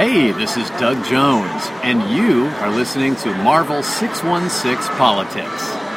Hey, this is Doug Jones, and you are listening to Marvel 616 Politics.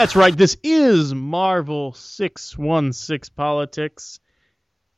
That's right. This is Marvel 616 Politics.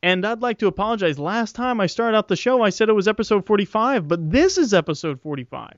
And I'd like to apologize. Last time I started out the show, I said it was episode 45, but this is episode 45.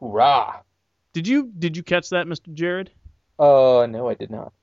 Hoorah! Did you did you catch that, Mr. Jared? Uh, no, I did not.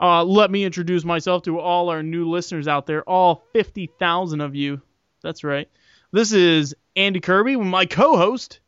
Uh, let me introduce myself to all our new listeners out there, all 50,000 of you. That's right. This is Andy Kirby with my co-host.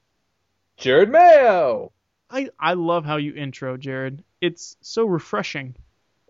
Jared Mayo! I, I love how you intro, Jared. It's so refreshing.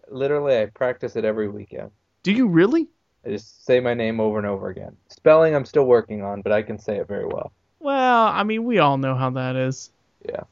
Literally, I practice it every weekend. Do you really? I just say my name over and over again. Spelling, I'm still working on, but I can say it very well. Well, I mean, we all know how that is. Yeah.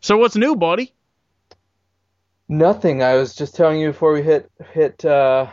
So what's new, buddy? Nothing. I was just telling you before we hit hit uh,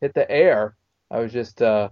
hit the air. I was just uh,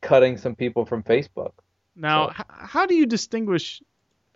cutting some people from Facebook. Now, So- h- how do you distinguish?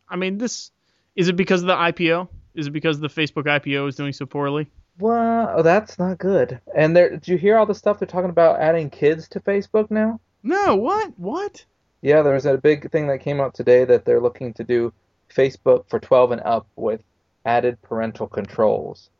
I mean, this is it because of the IPO? Is it because the Facebook IPO is doing so poorly? Well, oh, that's not good. And there, did you hear all the stuff they're talking about adding kids to Facebook now? No, what? What? Yeah, there's a big thing that came out today that they're looking to do Facebook for 12 and up with added parental controls.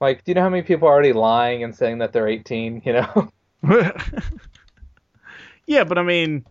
Like, do you know how many people are already lying and saying that they're 18, you know? yeah, but I mean,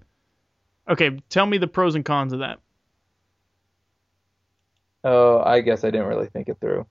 okay, tell me the pros and cons of that. Oh, I guess I didn't really think it through.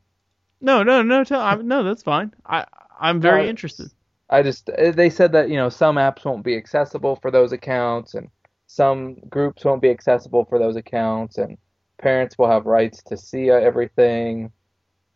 No, no, no, tell, I, no, that's fine. I, I'm very Uh, interested. I just eh, they said that, you know, some apps won't be accessible for those accounts and some groups won't be accessible for those accounts and parents will have rights to see uh, everything.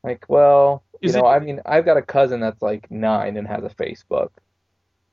Like, well, you know, it- I mean, I've got a cousin that's like nine and has a Facebook.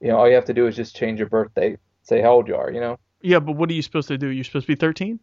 You know, all you have to do is just change your birthday, say how old you are, you know? Yeah, but what are you supposed to do? You're supposed to be 13?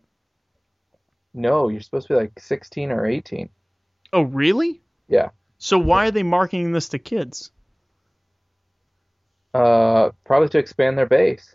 No, you're supposed to be like 16 or 18. Oh, really? Yeah. So why are they marketing this to kids? Uh, probably to expand their base.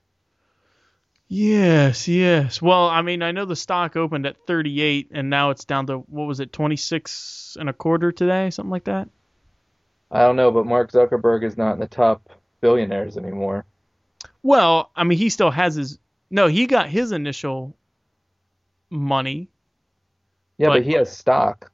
Yes, yes. Well, I mean, I know the stock opened at 38 and now it's down to what was it, 26 and a quarter today, something like that. I don't know, but Mark Zuckerberg is not in the top billionaires anymore. Well, I mean, he still has his No, he got his initial money. Yeah, But- but he has stock.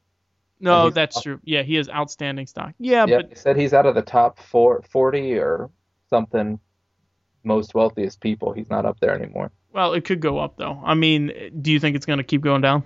No, that's true. Yeah, he has outstanding stock. Yeah, Yeah, but he said he's out of the top four, 40 or something most wealthiest people. He's not up there anymore. well, it could go up though. I mean, do you think it's going to keep going down?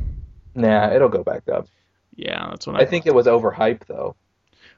Nah, it'll go back up. Yeah, that's what I, I think it was overhyped though.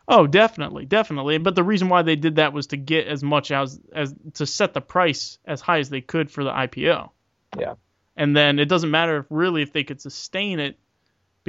Oh, definitely, definitely. But the reason why they did that was to get as much as as to set the price as high as they could for the IPO. Yeah. And then it doesn't matter if really if they could sustain it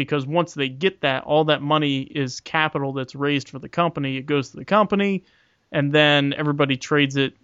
because once they get that, all that money is capital that's raised for the company. It goes to the company and then everybody trades it,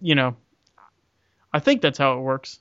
you know. I think that's how it works.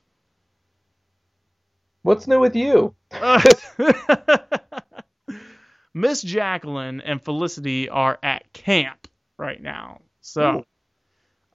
What's new with you? Miss Jacqueline and Felicity are at camp right now. So,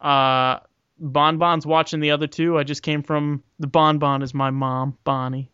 uh, Bon Bon's watching the other two. I just came from the Bon Bon is my mom, Bonnie.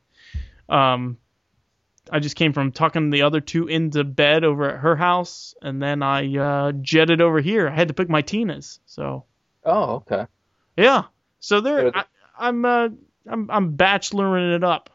Um, I just came from tucking the other two into bed over at her house, and then I uh, jetted over here. I had to pick my Tinas, so Oh, okay. yeah. So they're They're I, I'm uh I'm I'm bacheloring it up.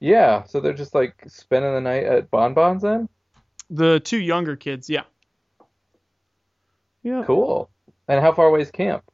Yeah, so they're just like spending the night at Bonbons then? The two younger kids, yeah. Yeah. Cool. And how far away is camp?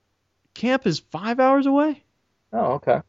Camp is five hours away. Oh, okay.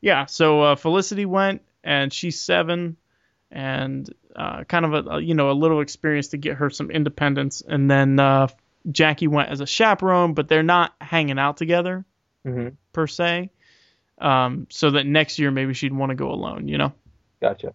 Yeah. So uh, Felicity went, and she's seven, and uh, kind of a, a you know a little experience to get her some independence. And then uh, Jackie went as a chaperone, but they're not hanging out together hmm per se. Um, so that next year maybe she'd want to go alone. You know. Gotcha.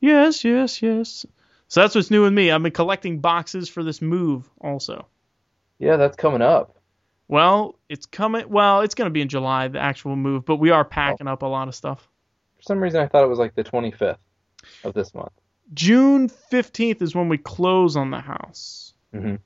Yes, yes, yes. So that's what's new with me. I've been collecting boxes for this move also. Yeah, that's coming up. Well, it's coming. Well, it's going to be in July, the actual move, but we are packing up a lot of stuff. For some reason, I thought it was like the 25th of this month. June 15th is when we close on the house. hmm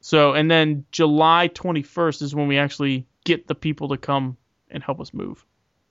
So, and then July 21st is when we actually get the people to come and help us move.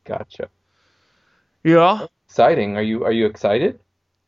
Gotcha. Yeah. Exciting. Are you are you excited?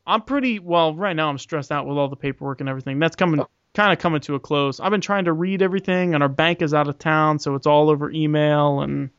I'm pretty well right now. I'm stressed out with all the paperwork and everything. That's coming Oh. kind of coming to a close. I've been trying to read everything, and our bank is out of town, so it's all over email and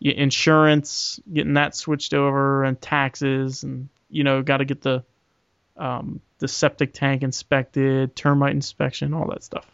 insurance, getting that switched over, and taxes, and you know, got to get the um, the septic tank inspected, termite inspection, all that stuff.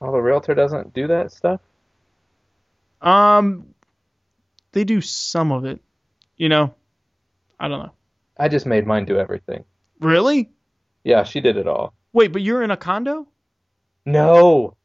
Oh, the realtor doesn't do that stuff. Um, they do some of it, you know. I don't know. I just made mine do everything. Really? Yeah, she did it all. Wait, but you're in a condo? No,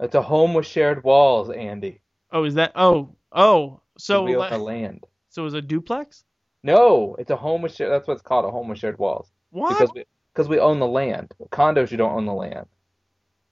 it's a home with shared walls, Andy. Oh, is that? Oh, oh. So we own the land. so is a duplex? No, it's a home with shared. That's what it's called, a home with shared walls. What? Because we because we own the land. Condos, you don't own the land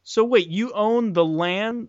So wait, you own the land?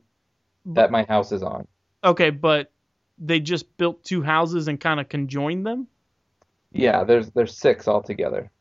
that my house is on. Okay, but they just built two houses and kind of conjoined them Yeah, there's there's six altogether.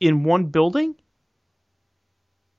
in one building?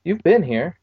You've been here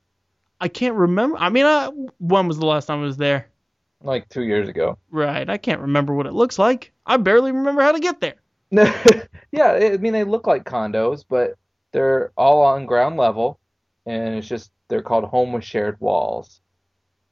I can't remember. I mean, uh, when was the last time I was there? Like two years ago. Right. I can't remember what it looks like. I barely remember how to get there. Yeah, I mean they look like condos, but they're all on ground level, and it's just they're called home with shared walls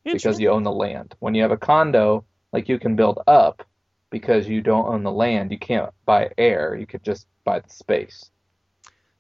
because you own the land. When you have a condo, like you can build up because you don't own the land. You can't buy air. You could just buy the space.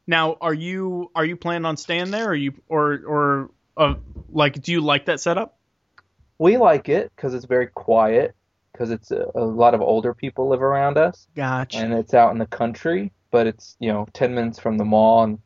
Now, are you are you planning on staying there, or you or or uh, like do you like that setup? We like it because it's very quiet, because it's a, a lot of older people live around us, Gotcha. and it's out in the country, but it's, you know, 10 minutes from the mall and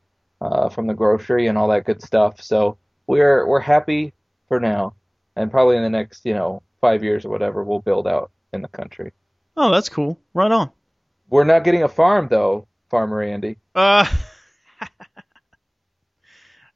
uh, from the grocery and all that good stuff. So we're we're happy for now, and probably in the next, you know, five years or whatever, we'll build out in the country. Oh, that's cool. Right on. We're not getting a farm though, Farmer Andy. Uh.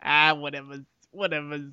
ah, whatever. Whatever.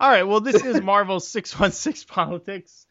All right. Well, this is Marvel 616 Politics.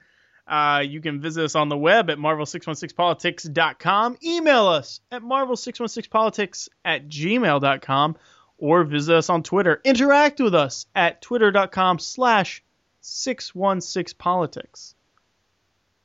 Uh, you can visit us on the web at marvel616politics.com. Email us at marvel616politics at gmail.com or visit us on Twitter. Interact with us at twitter.com slash 616politics.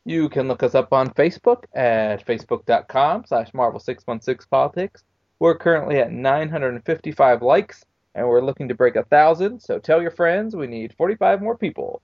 You can look us up on Facebook at facebook.com slash marvel616politics. We're currently at 955 likes, and we're looking to break a thousand. So tell your friends we need 45 more people.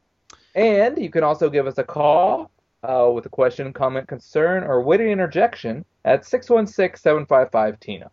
And you can also give us a call uh, with a question, comment, concern, or witty interjection at 616-755-TINA.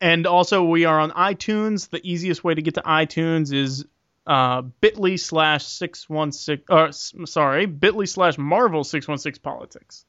And also, we are on iTunes. The easiest way to get to iTunes is uh, bit.ly slash 616, uh, s- sorry, bit.ly slash Marvel 616 Politics.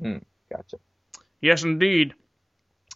Gotcha. Yes, indeed.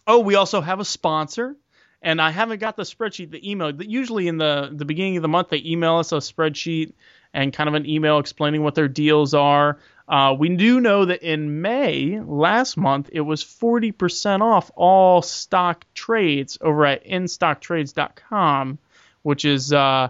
Oh, we also have a sponsor, and I haven't got the spreadsheet, the email. Usually in the, the beginning of the month, they email us a spreadsheet and kind of an email explaining what their deals are. Uh, we do know that in May last month, it was 40% off all stock trades over at instocktrades.com, which is uh,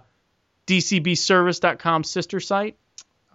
DCBService.com sister site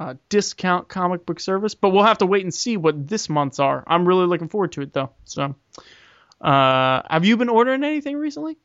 uh, discount comic book service, but we'll have to wait and see what this month's are. I'm really looking forward to it though. So, uh, have you been ordering anything recently?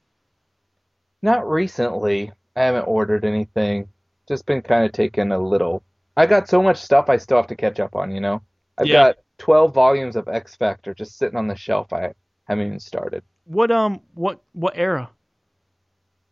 Not recently. I haven't ordered anything. Just been kind of taking a little. I got so much stuff I still have to catch up on, you know? I've Yeah. got 12 volumes of X Factor just sitting on the shelf. I haven't even started. What um what what era?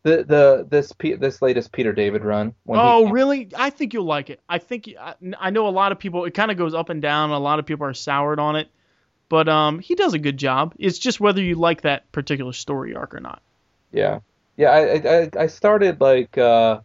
The the this P, this latest Peter David run. When oh, really? I think you'll like it. I think I, I know a lot of people. It kind of goes up and down. A lot of people are soured on it, but um he does a good job. It's just whether you like that particular story arc or not. Yeah, yeah. I I I- started like uh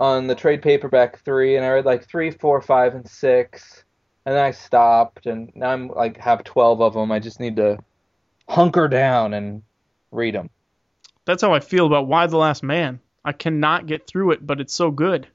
on the trade paperback three, and I read like three, four, five, and six, and then I stopped, and now I'm like have 12 of them. I just need to hunker down and read them. That's how I feel about Y the Last Man. I cannot get through it, but it's so good.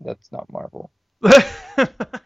That's not Marvel.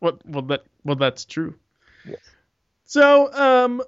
well, well, that well, that's true. Yes. So, um,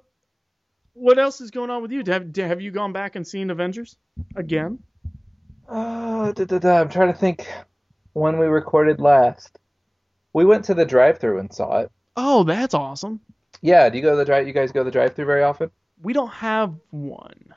what else is going on with you? Have have you gone back and seen Avengers again? Uh, da, da, da, I'm trying to think when we recorded last. We went to the drive-through and saw it. Oh, that's awesome. Yeah, do you go to the drive? You guys go to the drive-through very often? We don't have one.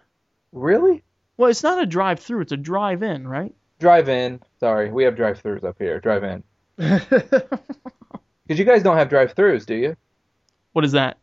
Really? Well, it's not a drive-through; it's a drive-in, right? Drive-in. Sorry, we have drive-throughs up here. Drive-in. Because you guys don't have drive-throughs, do you? what is that?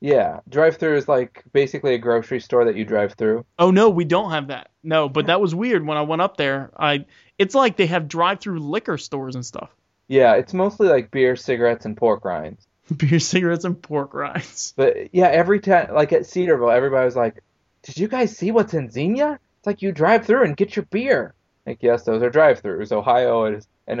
Yeah, drive-through is like basically a grocery store that you drive through. Oh no, we don't have that. No, but that was weird when I went up there. I it's like they have drive-through liquor stores and stuff. Yeah, it's mostly like beer, cigarettes, and pork rinds. Beer, cigarettes, and pork rinds. But yeah, every time, like at Cedarville, everybody was like, "Did you guys see what's in Xenia? It's like you drive through and get your beer." Like, yes, those are drive-throughs. Ohio is, and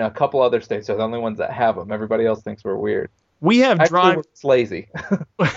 a couple other states are the only ones that have them. Everybody else thinks we're weird. We have Actually, drive we're lazy.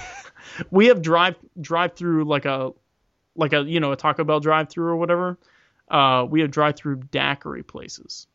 we have drive drive through like a like a you know a Taco Bell drive through or whatever. Uh, we have drive through daiquiri places.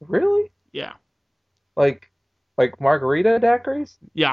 really? Yeah, Like, like margarita daiquiris? yeah.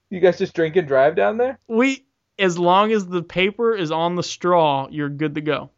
You guys just drink and drive down there? We as long as the paper is on the straw, you're good to go.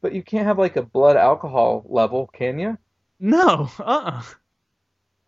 But you can't have like a blood alcohol level, can you? No, uh, uh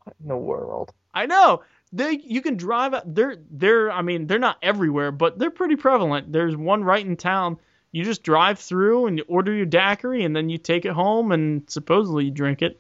What in the world? I know. They you can drive out. They're they're. I mean, they're not everywhere, but they're pretty prevalent. There's one right in town. You just drive through and you order your daiquiri, and then you take it home, and supposedly you drink it.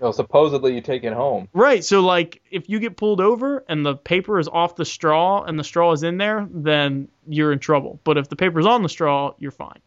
Well, supposedly you take it home. Right. So like if you get pulled over and the paper is off the straw and the straw is in there, then you're in trouble. But if the paper's on the straw, you're fine.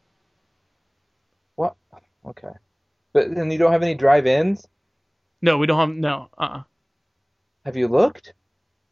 Okay. But then you don't have any drive-ins? No, we don't have no. Uh-uh. Have you looked?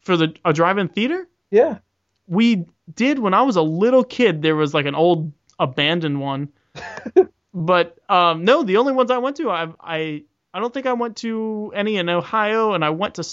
For the a drive-in theater, Yeah. we did when I was a little kid. There was like an old abandoned one. but um no, the only ones I went to, I I I don't think I went to any in Ohio, and I went to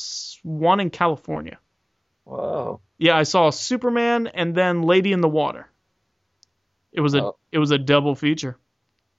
one in California. Whoa. Yeah, I saw Superman and then Lady in the Water. It was a Oh. it was a double feature.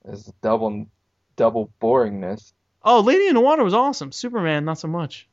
It's double double boringness. Oh, Lady in the Water was awesome. Superman, not so much.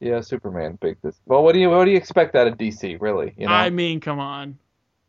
Yeah, Superman big this. Well, what do you what do you expect out of DC, really? You know, I mean, come on.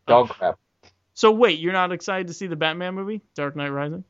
dog Oh. crap. So wait, you're not excited to see the Batman movie, Dark Knight Rising?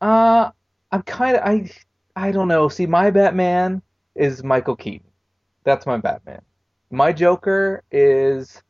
Uh, I'm kind of I I don't know. See, my Batman is Michael Keaton. That's my Batman. My Joker is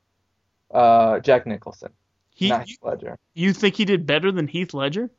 uh Jack Nicholson, He, Heath Ledger. you think he did better than Heath Ledger?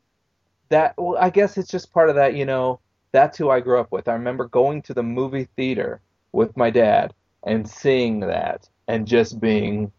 That well, I guess it's just part of that. You know, that's who I grew up with. I remember going to the movie theater with my dad and seeing that and just being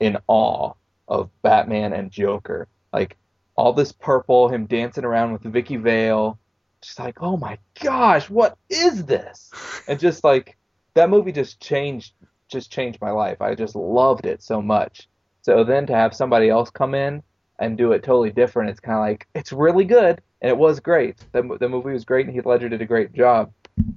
in awe of Batman and Joker. Like all this purple, him dancing around with Vicki Vale. Just like, oh my gosh, what is this? And just like that movie just changed just changed my life. I just loved it so much. So then to have somebody else come in and do it totally different, it's kind of like it's really good and it was great. The the movie was great and Heath Ledger did a great job.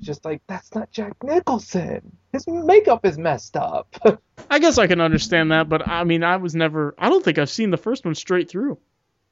Just like that's not Jack Nicholson. His makeup is messed up. I guess I can understand that, but I mean, I was never. I don't think I've seen the first one straight through.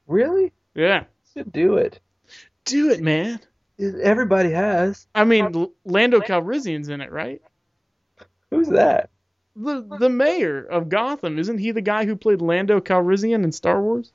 really? Yeah, Should do it. do it, man. Everybody has. I mean, Lando Calrissian's in it, right? Who's that? The the mayor of Gotham isn't he the guy who played Lando Calrissian in Star Wars?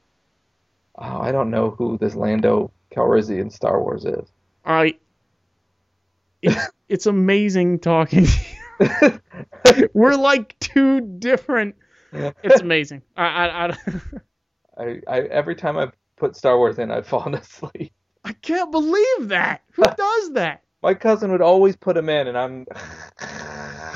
Oh, I don't know who this Lando Calrissian Star Wars is. I. It's, it's amazing talking. We're like two different. It's amazing. I, I, I, I, I every time I put Star Wars in, I've fallen asleep. I can't believe that. Who does that? My cousin would always put him in, and I'm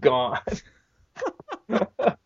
gone.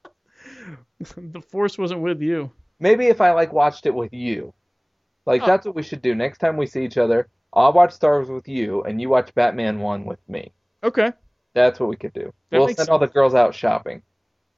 The Force wasn't with you. Maybe if I like watched it with you, like Oh. that's what we should do. Next time we see each other, I'll watch Star Wars with you, and you watch Batman one with me. Okay. That's what we could do. That we'll send all the girls out shopping.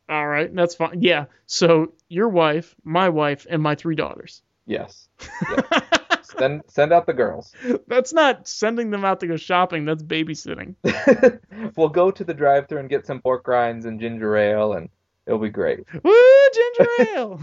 All right. That's fine. Yeah. So your wife, my wife, and my three daughters. Yes. send send out the girls. that's not sending them out to go shopping. That's babysitting. we'll go to the drive-thru and get some pork rinds and ginger ale, and it'll be great. Woo, ginger ale.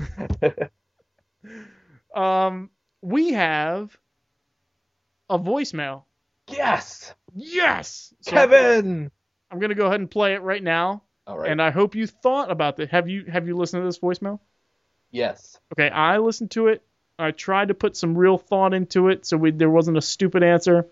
um, we have a voicemail. yes, Yes. So Kevin. I'm gonna go ahead and play it right now, All right. and I hope you thought about it. Have you Have you listened to this voicemail? yes. Okay, I listened to it. I tried to put some real thought into it, so we, there wasn't a stupid answer.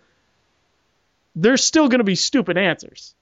There's still gonna be stupid answers.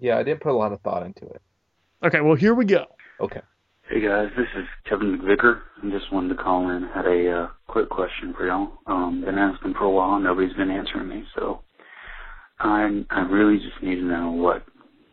Yeah, I didn't put a lot of thought into it. Okay, well here we go. Okay. Hey guys, this is Kevin McVicker. I just wanted to call in. Had a uh, quick question for y'all. Um, been asking for a while. And nobody's been answering me, so I I really just need to know what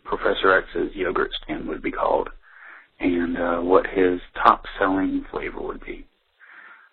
Professor X's yogurt stand would be called, and uh, what his top selling flavor would be.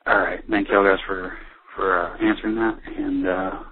All right, thank y'all guys for for uh, answering that, and uh,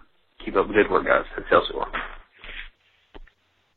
keep up the good work, guys. Excelsior.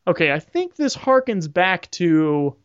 Okay, I think this harkens back to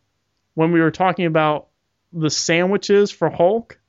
when we were talking about the sandwiches for Hulk.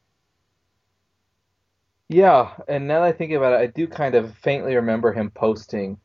Yeah, and now that I think about it, I do kind of faintly remember him posting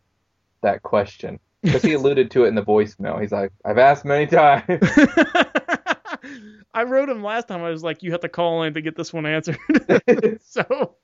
that question because he alluded to it in the voicemail. He's like, "I've asked many times." I wrote him last time. I was like, "You have to call in to get this one answered." so,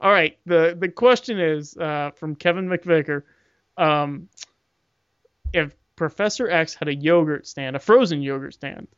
all right. the The question is uh, from Kevin McVicker. Um, if Professor X had a yogurt stand, a frozen yogurt stand,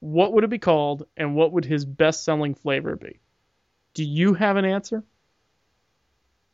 what would it be called, and what would his best selling flavor be? Do you have an answer?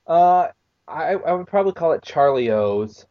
uh, I I would probably call it Charlie O's.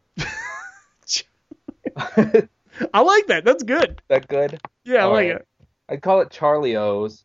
I like that. That's good. that good? Yeah, I All like right. it. I'd call it Charlie O's,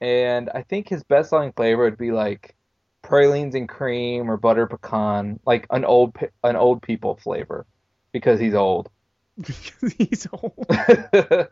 and I think his best selling flavor would be like pralines and cream or butter pecan, like an old an old people flavor, because he's old. Because he's old.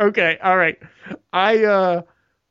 okay, all right. I uh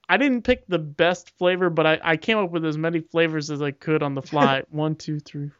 I didn't pick the best flavor, but I, I came up with as many flavors as I could on the fly. One, two, three.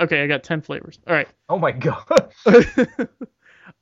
Okay, I got ten flavors. All right. oh my god.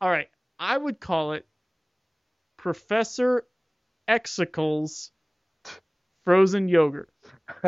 all right. I would call it Professor Exicles frozen yogurt.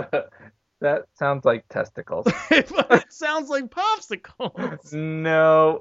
that sounds like testicles. it sounds like popsicles. no.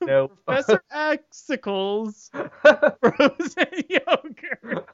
no. Professor Exicles frozen yogurt.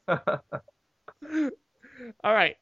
All right.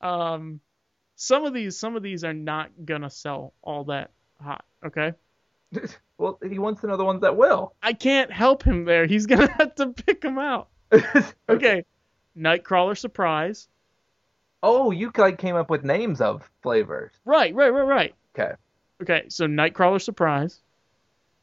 Um, some of these, some of these are not gonna sell all that hot. Okay. well, he wants to know the ones that will. I can't help him there. He's gonna have to pick them out. Okay. Nightcrawler surprise. Oh, you like came up with names of flavors. Right, right, right, right. Okay. Okay. So Nightcrawler surprise,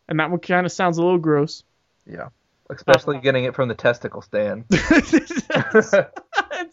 and that one kind of sounds a little gross. Yeah. Especially uh, getting it from the testicle stand.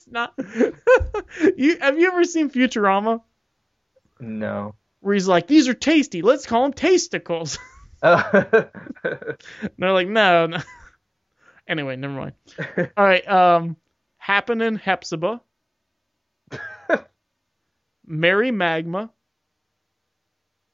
It's not. you have you ever seen Futurama? no. Where he's like, "These are tasty. Let's call them tasticles." And they're like, "No." no. anyway, never mind. All right. Um, Happening Hepzibah, Mary Magma,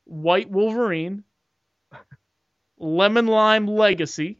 White Wolverine, Lemon Lime Legacy,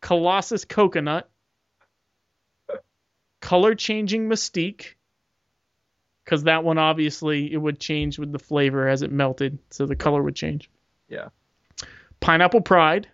Colossus Coconut, Color Changing Mystique, because that one obviously it would change with the flavor as it melted, so the color would change. yeah. Pineapple Pride,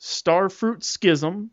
Starfruit Schism,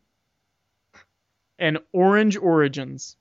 and Orange Origins.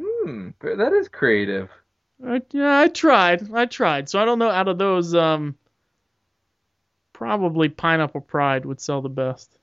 Hmm. That is creative. I, yeah, I tried. I tried. So I don't know out of those, um, probably Pineapple Pride would sell the best.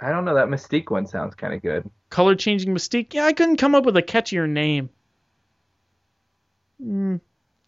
I don't know. That Mystique one sounds kind of good. Color Changing Mystique. Yeah, I couldn't come up with a catchier name. Hmm.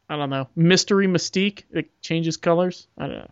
I don't know. Mystery Mystique. It changes colors. I don't know.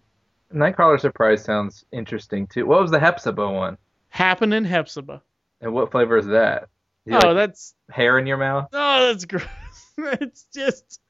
Nightcrawler Surprise sounds interesting too. What was the Hepzibah one? Happening Hepzibah. And what flavor is that? Oh, like that's hair in your mouth? Oh, that's gross. it's just,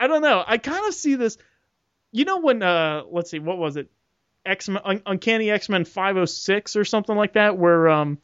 I don't know. I kind of see this. You know when, uh, let's see, what was it? X Men, Un- Uncanny X Men 506 or something like that, where um,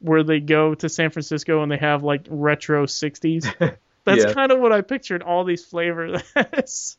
where they go to San Francisco and they have like retro 60s. That's Yeah. kind of what I pictured all these flavors as.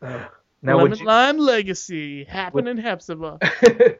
Now, Lemon would you, Lime Legacy, Happening Hepzibah.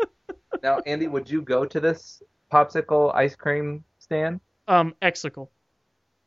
now, Andy, would you go to this popsicle ice cream stand? Um, Exicle.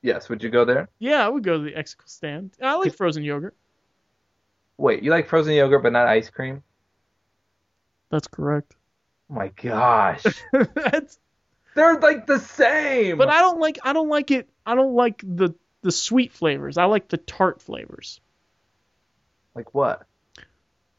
Yes. Would you go there? Yeah, I would go to the Exicle stand. I like frozen yogurt. Wait, you like frozen yogurt but not ice cream? That's correct. Oh my gosh, That's they're like the same. But I don't like I don't like it I don't like the the sweet flavors. I like the tart flavors. like what?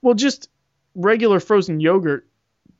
Well, just regular frozen yogurt,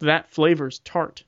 that flavor's tart.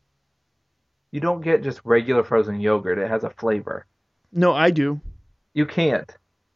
You don't get just regular frozen yogurt. It has a flavor. No, I do. You can't.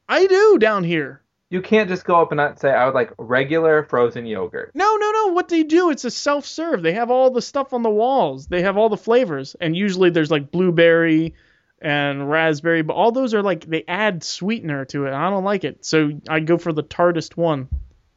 I do down here. You can't just go up and not say I would like regular frozen yogurt. No, no, no. What they do, it's a self serve. They have all the stuff on the walls. They have all the flavors. And usually there's like blueberry and raspberry, but all those are like they add sweetener to it. I don't like it. So I go for the tartest one,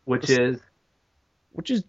Which is which is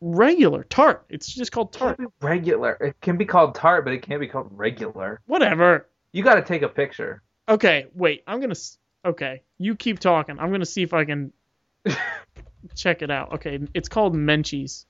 regular tart. It's just called can't tart. be regular. It can be called tart, but it can't be called regular. Whatever. You got to take a picture. Okay, wait. I'm gonna. Okay, you keep talking. I'm gonna see if I can check it out. Okay, it's called Menchie's.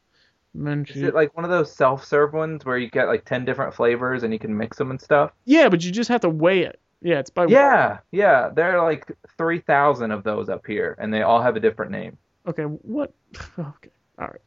Menchie's. Is it like one of those self-serve ones where you get like 10 different flavors and you can mix them and stuff? yeah, but you just have to weigh it. Yeah, it's by. Yeah, yeah. There are like 3,000 of those up here, and they all have a different name. Okay, what? Okay, all right.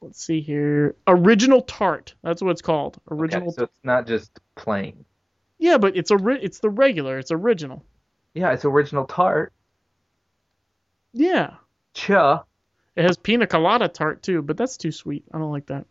Let's see here. Original tart. That's what it's called. Okay, Original. so it's not just plain. Yeah, but it's a. It's the regular. It's original. Yeah, it's original tart. Yeah. Cha. It has pina colada tart too, but that's too sweet. I don't like that.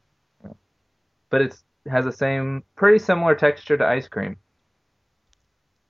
But it's has the same, pretty similar texture to ice cream,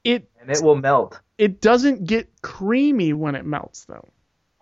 It and it will melt. it doesn't get creamy when it melts though.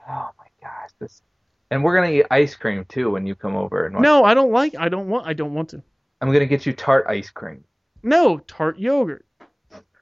Oh my gosh, this. And we're gonna eat ice cream too when you come over. And watch- No, I don't like. I don't want. I don't want to. I'm gonna get you tart ice cream. No, tart yogurt.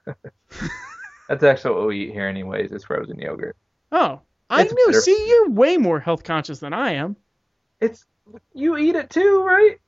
That's actually what we eat here, anyways. Is frozen yogurt. Oh, I It's knew. better. See, you're way more health conscious than I am. It's you eat it too, right?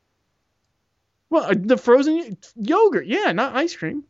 Well, uh, the frozen yogurt, yeah, not ice cream.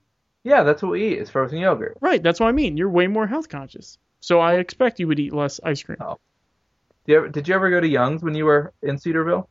Yeah, that's what we eat. It's frozen yogurt. Right, that's what I mean. You're way more health conscious. So I expect you would eat less ice cream. Oh. Did you ever, did you ever go to Young's when you were in Cedarville?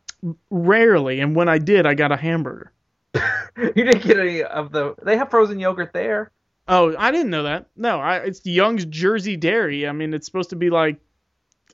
Rarely, and when I did, I got a hamburger. you didn't get any of the. They have frozen yogurt there. Oh, I didn't know that. No, I, it's Young's Jersey Dairy. I mean, it's supposed to be like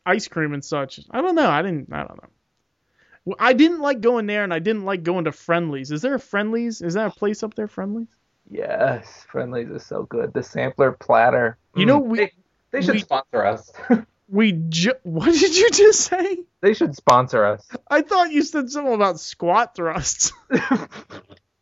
ice cream and such. I don't know. I didn't. I don't know. I didn't like going there, and I didn't like going to Friendlies. Is there a Friendlies? Is that a place up there, Friendlies? Yes, Friendlies is so good. The sampler platter. You know, Mm. we- they, they should we- sponsor us. We ju- what did you just say? they should sponsor us. I thought you said something about squat thrusts.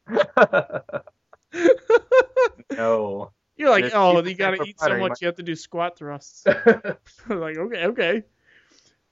no. You're like, Just oh, you gotta eat so platter, much, might- you have to do squat thrusts. like, okay, okay.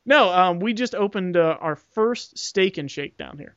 No, um, we just opened uh, our first steak and shake down here.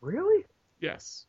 really? Yes,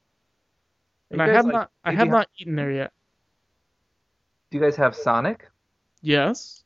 Are and I have like, not, I have have- not eaten there yet. Do you guys have Sonic? Yes,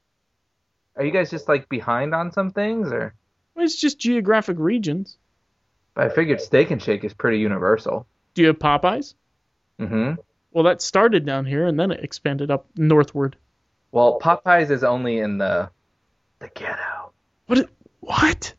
Are you guys just like behind on some things, or? Well, it's just geographic regions. But I figured Steak and Shake is pretty universal. Do you have Popeyes? Mm-hmm. Well, that started down here and then it expanded up northward. Well, Popeyes is only in the the ghetto. What? Is, what?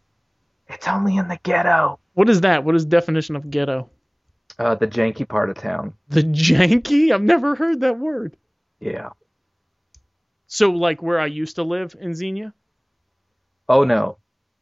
It's only in the ghetto. What is that? What is definition of ghetto? Uh, the janky part of town. The janky? I've never heard that word. Yeah. So, like where I used to live in Xenia? Oh no,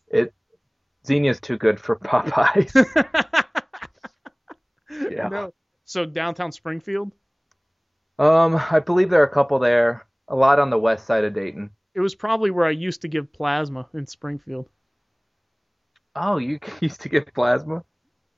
it Xenia's too good for Popeyes. Yeah. No. So downtown Springfield? Um, I believe there are a couple there. A lot on the west side of Dayton. It was probably where I used to give plasma in Springfield. Oh, you used to get plasma?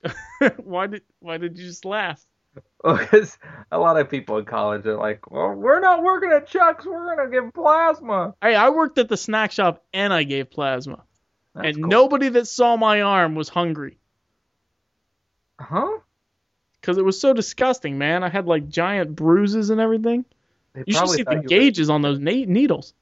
why did why did you just laugh? Because a lot of people in college are like, well, we're not working at Chuck's. We're gonna give plasma. Hey, I worked at the snack shop and I gave plasma. That's and cool. nobody that saw my arm was hungry huh? Because it was so disgusting, man. I had like giant bruises and everything. They You should see the you were- gauges on those na- needles.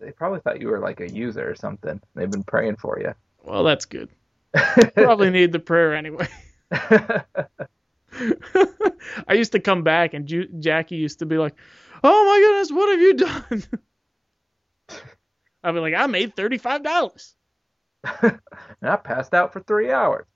they probably thought you were like a user or something. They've been praying for you. Well, that's good. Probably need the prayer anyway. I used to come back and Ju- Jackie used to be like, "Oh my goodness, what have you done?" I'd be like, "I made thirty-five dollars." and I passed out for three hours.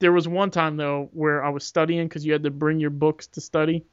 There was one time though where I was studying because you had to bring your books to study,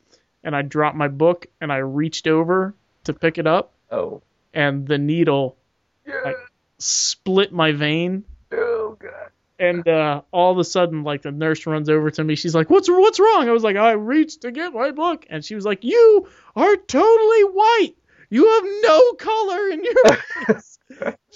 and I dropped my book and I reached over to pick it up, Oh. and the needle Yeah. Like- split my vein. oh god. And uh, all of a sudden, like the nurse runs over to me. She's like, "What's what's wrong?" I was like, "I reached to get my book," and she was like, "You are totally white. You have no color in your face."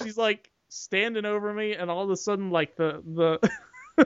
She's like standing over me, and all of a sudden, like the the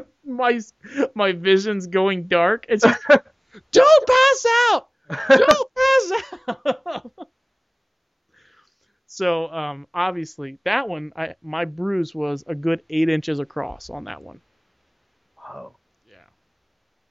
my my vision's going dark, and she's, "Don't pass out! Don't pass out. so um, obviously that one, I my bruise was a good eight inches across on that one. Whoa. Yeah.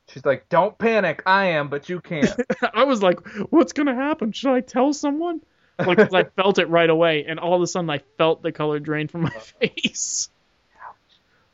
She's like, "Don't panic. I am, but you can't." I was like, what's gonna happen? Should I tell someone? Like, I felt it right away, and all of a sudden I felt the color drain from my face.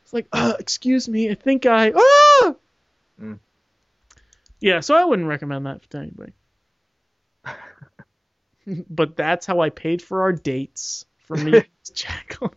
It's like, uh, excuse me, I think I. Ah! Mm. Yeah, so I wouldn't recommend that to anybody. but that's how I paid for our dates for me, Jacqueline.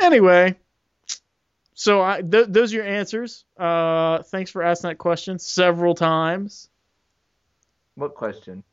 anyway, so I, th- those are your answers. Uh, thanks for asking that question several times. what question?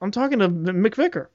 I'm talking to McVicker.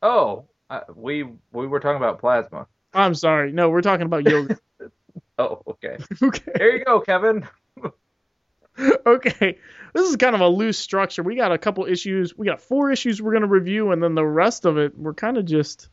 Oh, uh, we we were talking about plasma. I'm sorry. No, we're talking about yogurt. Oh, okay. okay. Here you go, Kevin. Okay. This is kind of a loose structure. We got a couple issues. We got four issues we're going to review, and then the rest of it, we're kind of just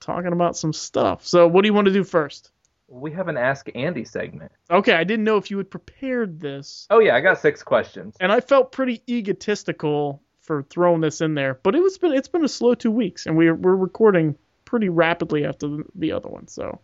talking about some stuff. So, what do you want to do first? We have an Ask Andy segment. Okay, I didn't know if you had prepared this, Oh yeah, I got six questions. and I felt pretty egotistical for throwing this in there. But it was been it's been a slow two weeks, and we're we're recording pretty rapidly after the, the other one. So,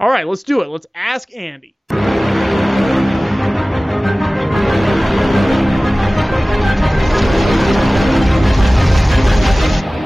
all right, let's do it. Let's ask Andy.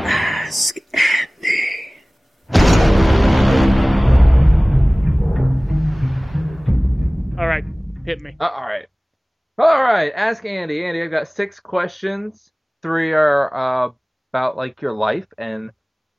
Ask Andy. All right, hit me. Uh, all right. All right. Ask Andy. Andy, I've got six questions. Three are uh, about like your life, and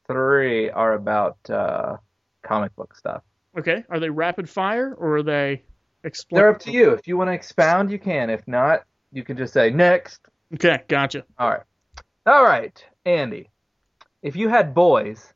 three are about uh, comic book stuff. Okay, are they rapid fire or are they? They're up to you. If you want to expound, you can. If not, you can just say next. Okay, gotcha. All right. All right, Andy. If you had boys,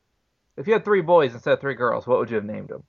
if you had three boys instead of three girls, what would you have named them?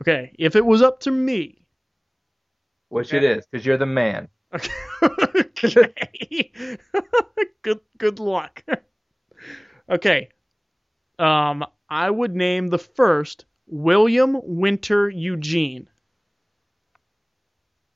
Okay, if it was up to me. Which Okay. it is, because you're the man. Okay. okay. good good luck. Okay. Um I would name the first William Winter Eugene.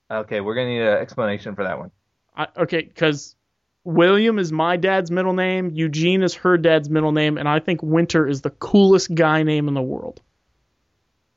Okay, we're gonna need an explanation for that one. I, okay, cuz William is my dad's middle name, Eugene is her dad's middle name, and I think Winter is the coolest guy name in the world.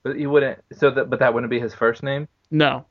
But you wouldn't. So that, but that wouldn't be his first name. No.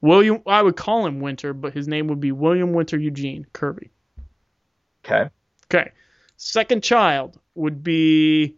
William I would call him Winter, but his name would be William Winter Eugene Kirby. Okay. Okay. Second child would be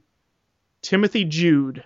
Timothy Jude.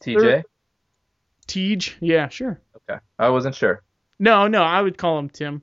TJ. Tej? Yeah, sure. Okay. I wasn't sure. No, no, I would call him Tim.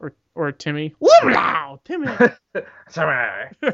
Or or Timmy. Wow, Timmy. Sorry.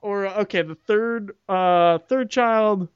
or uh, okay, the third uh third child.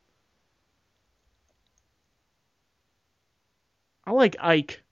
I like Ike.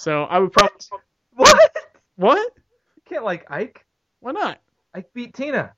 So I would probably What? What? You can't like Ike. Why not? Ike beat Tina.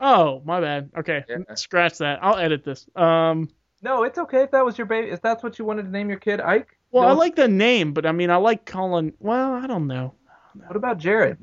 Oh, my bad. Okay, Yeah. scratch that. I'll edit this. Um, No, it's okay if that was your baby. If that's what you wanted to name your kid, Ike. well, I like the name, but I mean, I like calling. Well, I don't know. What about Jared?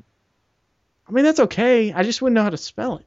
I mean, that's okay. I just wouldn't know how to spell it.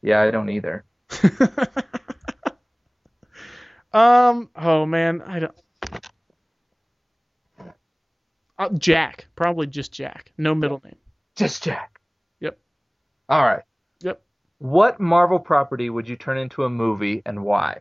Yeah, I don't either. um. Oh man, I don't. Uh, Jack, probably just Jack. No middle name. Just Jack. Yep. All right. Yep. What Marvel property would you turn into a movie and why?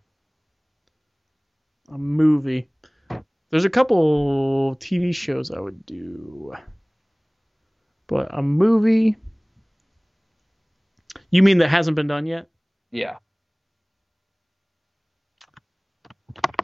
A movie. There's a couple TV shows I would do, but a movie. You mean that hasn't been done yet? Yeah.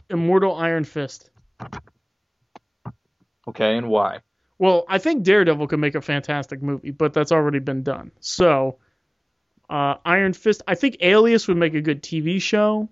Immortal Iron Fist. Okay, and why? Well, I think Daredevil could make a fantastic movie, but that's already been done. So, uh, Iron Fist. I think Alias would make a good TV show.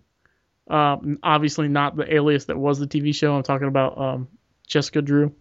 Um, obviously not the Alias that was the TV show. I'm talking about um, Jessica Drew.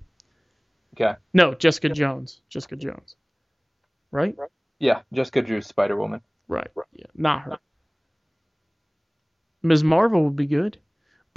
Okay. No, Jessica Jones. Jessica Jones. Right? Yeah, Jessica Drew, Spider Woman. Right. Yeah, not her. Ms. Marvel would be good.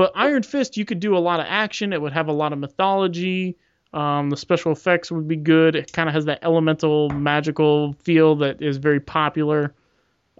But Iron Fist, you could do a lot of action. It would have a lot of mythology. Um, the special effects would be good. It kind of has that elemental, magical feel that is very popular.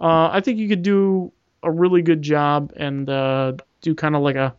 Uh, I think you could do a really good job, and uh, do kind of like a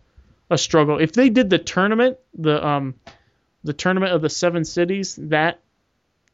a struggle. If they did the tournament, the um the tournament of the seven cities, that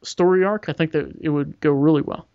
story arc, I think that it would go really well.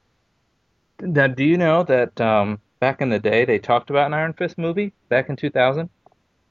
Now, do you know that um, back in the day they talked about an Iron Fist movie back in 2000?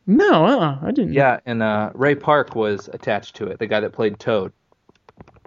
No, uh, I didn't. Yeah, and uh, Ray Park was attached to it, the guy that played Toad.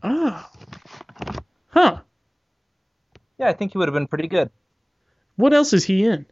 Ah. Huh. Yeah, I think he would have been pretty good. What else is he in?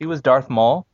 He was Darth Maul.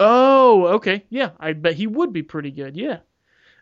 Oh, okay. Yeah, I bet he would be pretty good. Yeah.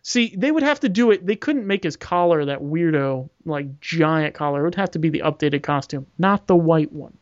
See, they would have to do it. They couldn't make his collar that weirdo, like giant collar. It would have to be the updated costume, not the white one.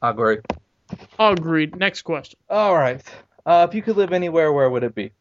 I agree. Agreed. Next question. All right. Uh, if you could live anywhere, where would it be?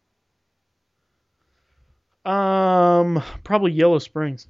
Um, probably Yellow Springs.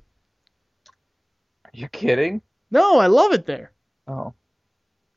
Are you kidding? No, I love it there. Oh,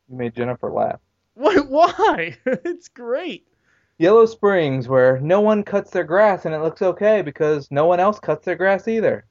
you made Jennifer laugh. What? Why? it's great. Yellow Springs, where no one cuts their grass and it looks okay because no one else cuts their grass either.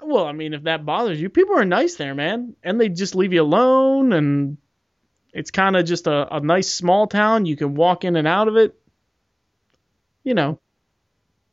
Well, I mean, if that bothers you, people are nice there, man, and they just leave you alone, and it's kind of just a, a nice small town. You can walk in and out of it. You know.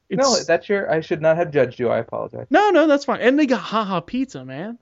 It's, No, that's your. I should not have judged you. I apologize. no, no, that's fine. And they got haha pizza, man.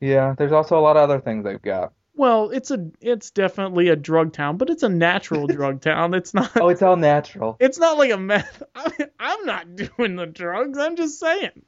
Yeah, there's also a lot of other things they've got. Well, it's a, it's definitely a drug town, but it's a natural drug town. It's not. Oh, it's all natural. It's not like a meth. I mean, I'm not doing the drugs. I'm just saying.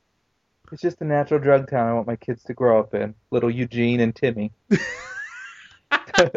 It's just a natural drug town I want my kids to grow up in. Little Eugene and Timmy.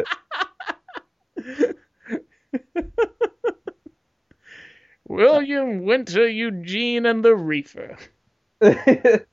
William Winter, Eugene, and the Reefer. At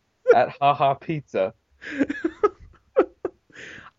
Haha Pizza.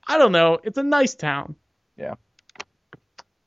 I don't know. It's a nice town. Yeah.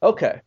Okay.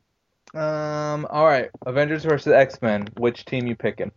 Um. All right. Avengers versus X Men. Which team you picking?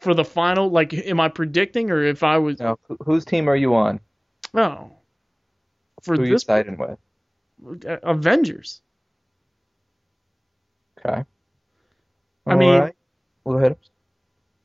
For the final, like, am I predicting or if I was? No. wh- Whose team are you on? Oh. For Who you this siding with? uh, Avengers. Okay. I mean- Alright. Go ahead.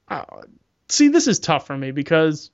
Uh, see, this is tough for me because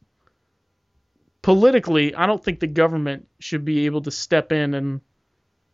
politically, I don't think the government should be able to step in and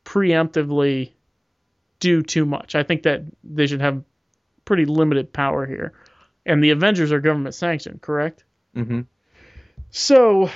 preemptively do too much. I think that they should have pretty limited power here. And the Avengers are government sanctioned, correct? Mm-hmm. So,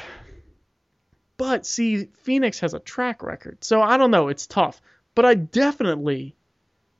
but see, Phoenix has a track record. So I don't know. It's tough. But I definitely,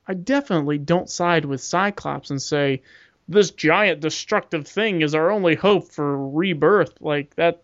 I definitely don't side with Cyclops and say, this giant destructive thing is our only hope for rebirth. Like that,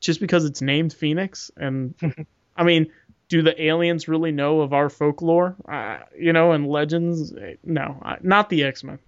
just because it's named Phoenix. And I mean, do the aliens really know of our folklore? Uh, you know, and legends? No, not the X Men.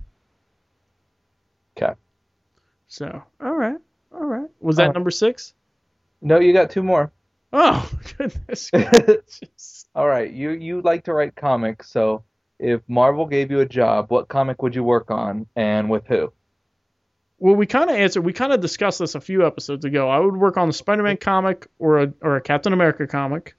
Okay. So, all right. All right. Was that All number six? No, you got two more. Oh goodness All right. You you like to write comics, so if Marvel gave you a job, what comic would you work on, and with who? Well, we kind of answered. We kind of discussed this a few episodes ago. I would work on a Spider-Man comic or a or a Captain America comic.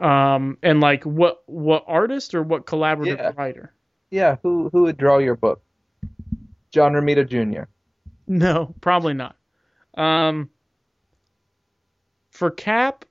Um, and like what what artist or what collaborative Yeah. writer? Yeah, who who would draw your book? John Romita Jr. No, probably not. Um, for Cap,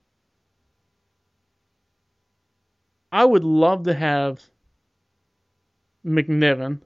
I would love to have McNiven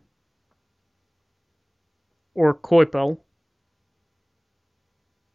or Coipel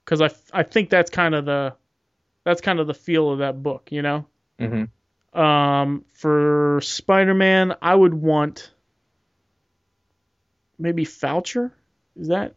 because I, I think that's kind of the that's kind of the feel of that book, you know. Mm-hmm. Um, for Spider-Man, I would want maybe Foucher. Is that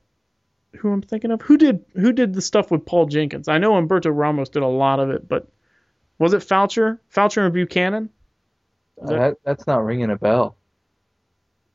who I'm thinking of? Who did who did the stuff with Paul Jenkins? I know Humberto Ramos did a lot of it, but was it Foucher? Foucher and Buchanan? Is that- that, that's not ringing a bell.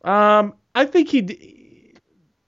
Um, I think he.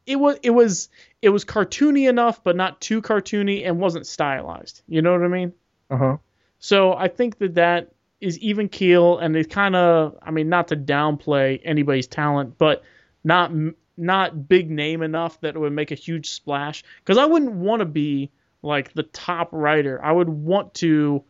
It was it was it was cartoony enough, but not too cartoony, and wasn't stylized. You know what I mean? Uh huh. So I think that that is even keel, and it kind of, I mean, not to downplay anybody's talent, but not not big name enough that it would make a huge splash. Because I wouldn't want to be like the top writer. I would want to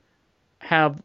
have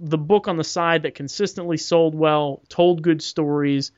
the book on the side that consistently sold well, told good stories,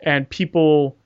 and people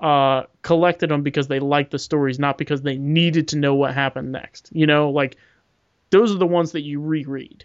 uh, collected them because they liked the stories, not because they needed to know what happened next. You know, like those are the ones that you reread.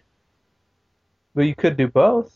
But you could do both.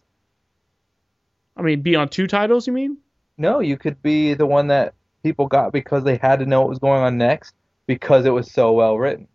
I mean, be on two titles, you mean? No, you could be the one that people got because they had to know what was going on next because it was so well written.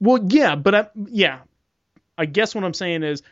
Well, yeah, but I, yeah, I guess what I'm saying is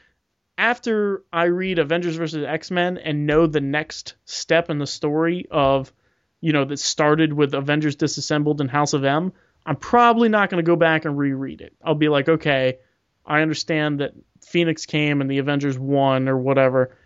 after I read Avengers versus X Men and know the next step in the story of, you know, that started with Avengers Disassembled and House of M, I'm probably not going to go back and reread it. I'll be like, okay, I understand that Phoenix came and the Avengers won or whatever,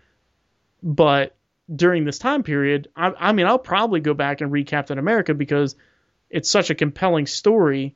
but during this time period, I, I mean, I'll probably go back and read Captain America because it's such a compelling story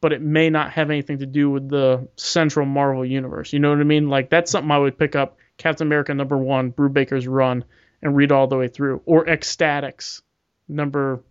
but it may not have anything to do with the central Marvel universe. You know what I mean? Like that's something I would pick up Captain America number one, Brubaker's run, and read all the way through, or X-Statix number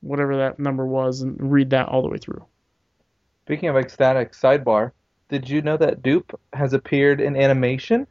whatever that number was, and read that all the way through. Speaking of X-Statix, sidebar, did you know that Doop has appeared in animation?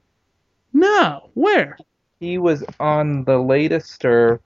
No, where? He was on the latest or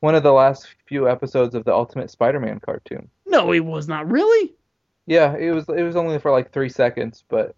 one of the last few episodes of the Ultimate Spider-Man cartoon. No, he was not really. Yeah, it was it was only for like three seconds, but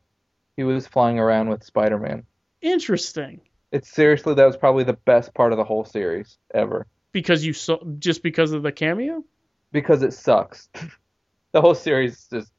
he was flying around with Spider-Man. Interesting. It's seriously that was probably the best part of the whole series ever Because you saw just because of the cameo. because it sucks. the whole series just.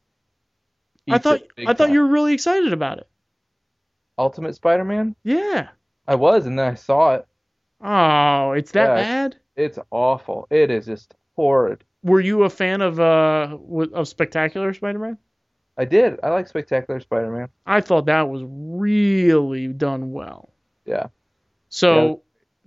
I thought I thought time. you were really excited about it. Ultimate Spider-Man. Yeah. I was, and then I saw it. Oh, it's that Yeah. bad. It's awful. It is just horrid. Were you a fan of uh of Spectacular Spider-Man? I did. I like Spectacular Spider-Man. I thought that was really done well. Yeah. So,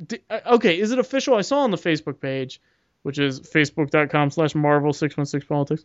di- uh, okay, is it official? I saw on the Facebook page, which is facebook.com slash marvel616politics.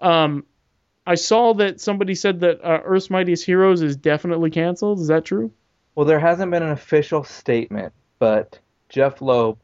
Um, I saw that somebody said that uh, Earth's Mightiest Heroes is definitely canceled. Is that true? Well, there hasn't been an official statement, but Jeph Loeb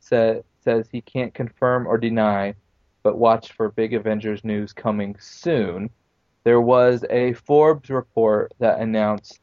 said says he can't confirm or deny, but watch for big Avengers news coming soon. There was a Forbes report that announced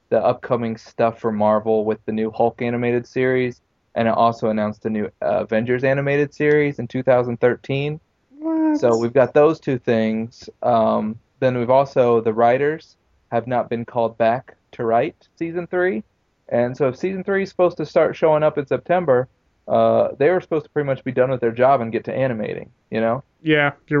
the upcoming stuff for Marvel with the new Hulk animated series, and it also announced a new uh, Avengers animated series in 2013. What? So we've got those two things. Um, then we've also the writers have not been called back to write season three, and so if season three is supposed to start showing up in September, uh, they were supposed to pretty much be done with their job and get to animating. You know, yeah, you're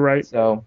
right. so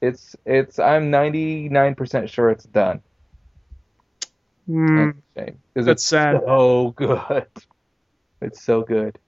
it's it's I'm 99% sure it's done. Hmm. That's shame That's it's sad. so good. It's so good.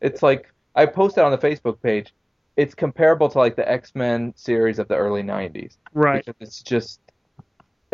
It's like I posted on the Facebook page. It's comparable to like the X Men series of the early '90s. right. because it's just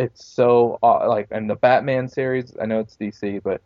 it's so uh, like in the Batman series. I know it's DC, but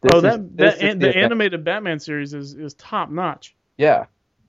this oh, is- that, that is an, the Aven- animated Batman series is, is top notch. yeah,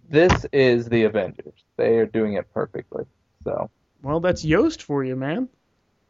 this is the Avengers. They are doing it perfectly. So Well, that's Yost for you, man.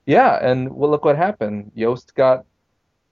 yeah, and well, look what happened. Yost got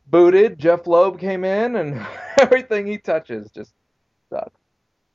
booted. Jeph Loeb came in, and everything he touches just sucks.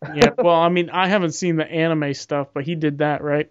Yeah. well, I mean, I haven't seen the anime stuff, but he did that, right?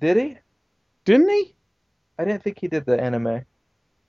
Did he? Didn't he? I didn't think he did the anime.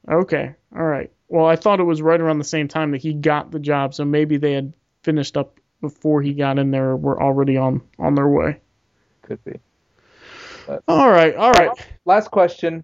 Okay. All right. Well, I thought it was right around the same time that he got the job, so maybe they had finished up before he got in there. or Were already on on their way. Could be. All right. All right. Last question: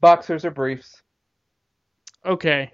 boxers or briefs? Okay.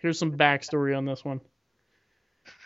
Here's some backstory on this one.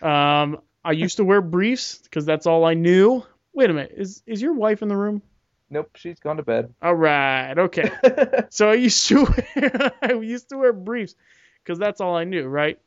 Um, I used to wear briefs because that's all I knew. Wait a minute. Is is your wife in the room? Nope, she's gone to bed. All right. Okay. So I used to wear, I used to wear briefs because that's all I knew, right?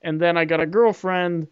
And then I got a girlfriend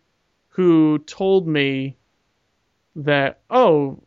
who told me that oh,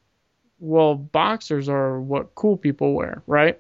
well, boxers are what cool people wear, right?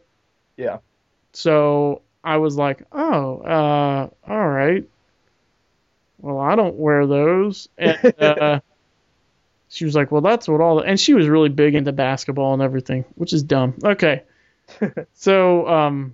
yeah. So I was like, oh, uh, all right. Well, I don't wear those. And uh, she was like, well, that's what all. The, and she was really big into basketball and everything, which is dumb. Okay. so, um,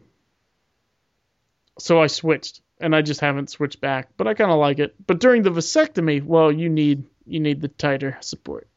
so I switched, and I just haven't switched back, but I kind of like it. But during the vasectomy, well, you need you need the tighter support.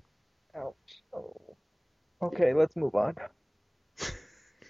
Ouch. Oh. Okay, let's move on.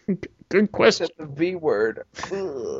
Good question. The V word.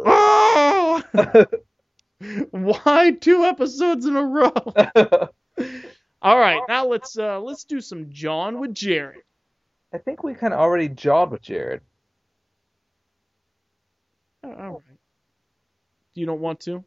Ah! Why two episodes in a row? All right, now let's uh let's do some John with Jared. I think we kind of already jawed with Jared. Oh, all right. You don't want to?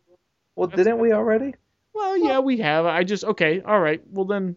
Well, That's didn't we already? Well, yeah, we have. I just okay. All right. Well then,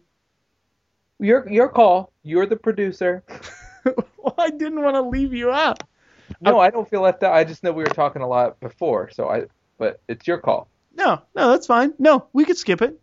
Your your call. You're the producer. well, I didn't want to leave you out. No, I don't feel left out. I just know we were talking a lot before, so I. But it's your call. No, no, that's fine. No, we could skip it.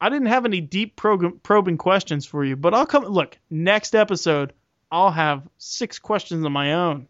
I didn't have any deep prog- probing questions for you, but I'll come. Look, next episode, I'll have six questions of my own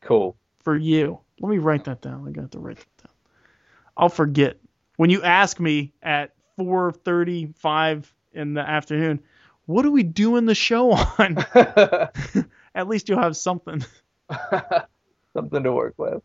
Cool. for you. Let me write that down. I got to write that down. I'll forget when you ask me at 4:35 in the afternoon. What are we doing the show on? at least you'll have something. Something to work with.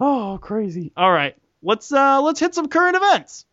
Oh, crazy. All right. Let's uh let's hit some current events.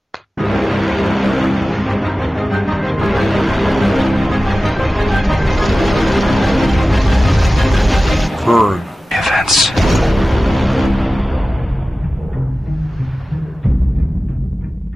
Current events.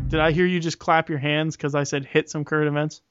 Did I hear you just clap your hands cuz I said hit some current events?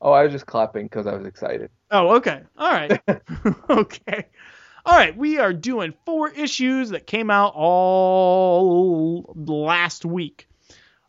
Oh, I was just clapping because I was excited. Oh, okay. All right. okay. All right, we are doing four issues that came out all last week.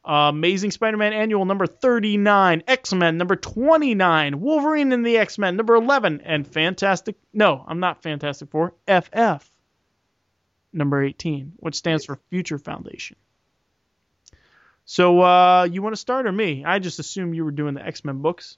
Uh, Amazing Spider-Man Annual number 39, X-Men number 29, Wolverine and the X-Men number 11, and Fantastic No, I'm not Fantastic Four, FF number 18, which stands for Future Foundation. So, uh, you want to start or me? I just assumed you were doing the X-Men books,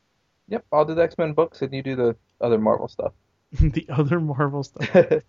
Yep, I'll do the X Men books and you do the other Marvel stuff. the other Marvel stuff.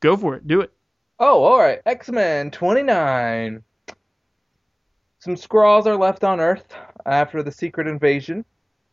Go for it. Do it. Oh, all right. X Men 29. Some Skrulls are left on Earth after the secret invasion,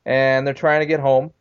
and they're trying to get home.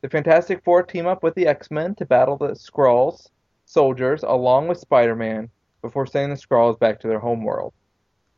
The Fantastic Four team up with the X Men to battle the Skrulls soldiers along with Spider Man before sending the Skrulls back to their homeworld.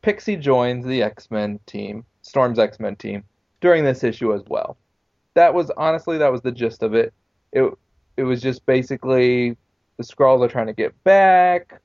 Pixie joins the X Men team, Storm's X Men team, during this issue as well. That was honestly that was the gist of it. It it was just basically the Skrulls are trying to get back.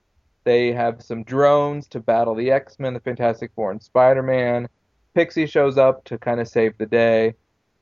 They have some drones to battle the X Men, the Fantastic Four, and Spider Man. Pixie shows up to kind of save the day,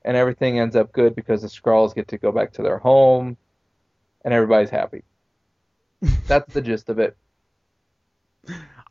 and everything ends up good because the Skrulls get to go back to their home, and everybody's happy. That's the gist of it.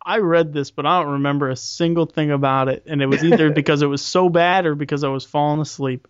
I read this, but I don't remember a single thing about it, and it was either because it was so bad or because I was falling asleep.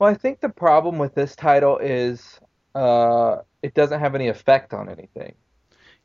Well, I think the problem with this title is uh, it doesn't have any effect on anything.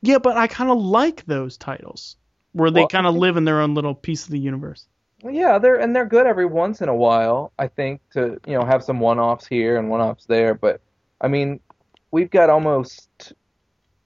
Yeah, but I kind of like those titles where they Well, kind of live in their own little piece of the universe. Yeah, they're and they're good every once in a while. I think to you know have some one-offs here and one-offs there, but I mean, we've got almost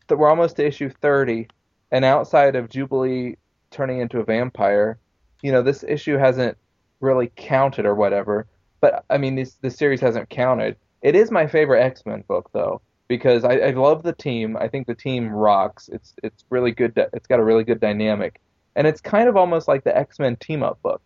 we're almost to issue 30, and outside of Jubilee turning into a vampire, you know, this issue hasn't really counted or whatever. But I mean, this the series hasn't counted. It is my favorite X-Men book though because I, I love the team. I think the team rocks. It's it's really good. It's got a really good dynamic, and it's kind of almost like the X-Men team up book.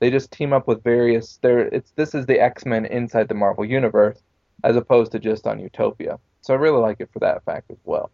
They just team up with various. There, it's this is the X-Men inside the Marvel universe, as opposed to just on Utopia. So I really like it for that fact as well.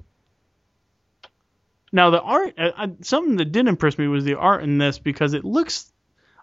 Now the art, uh, uh, something that did impress me was the art in this because it looks.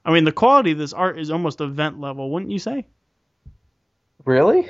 I mean, the quality of this art is almost event level, wouldn't you say? Really?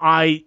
I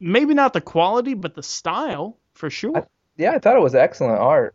maybe not the quality, but the style for sure. I- Yeah, I thought it was excellent art.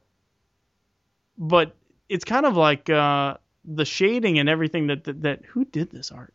but it's kind of like uh, the shading and everything that, that that who did this art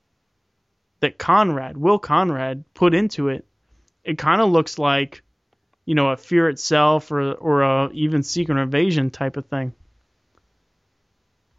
that Conrad Will Conrad put into it. It kind of looks like you know a Fear itself or or a even Secret Invasion type of thing.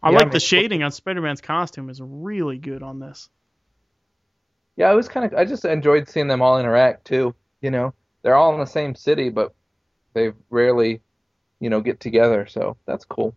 I Yeah, I like mean, the shading on Spider-Man's costume is really good on this. Yeah, I was kind of. I just enjoyed seeing them all interact too. You know, they're all in the same city, but they rarely, you know, get together. So that's cool.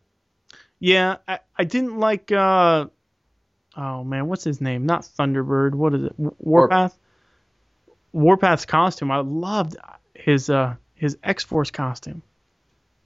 Yeah, I, I didn't like uh oh man, what's his name? Not Thunderbird. What is it? Warpath. Warpath's costume. I loved his uh his X-Force costume.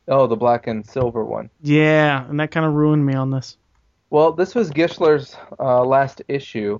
Oh, the black and silver one. Yeah, and that kind of ruined me on this. Well, this was Gischler's uh, last issue.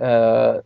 Uh,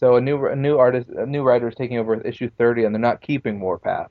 so a new a new artist, a new writer is taking over with issue 30, and they're not keeping Warpath.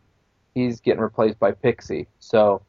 He's getting replaced by Pixie. So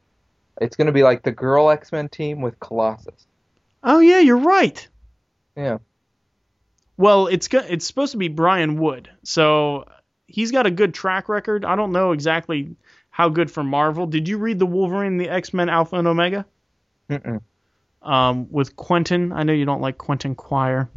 it's going to be like the girl X-Men team with Colossus. Oh yeah, you're right. Yeah. Well, it's go- it's supposed to be Brian Wood, so he's got a good track record. I don't know exactly how good for Marvel. Did you read the Wolverine, the X Men Alpha and Omega? Mm-mm. Um, with Quentin. I know you don't like Quentin Quire,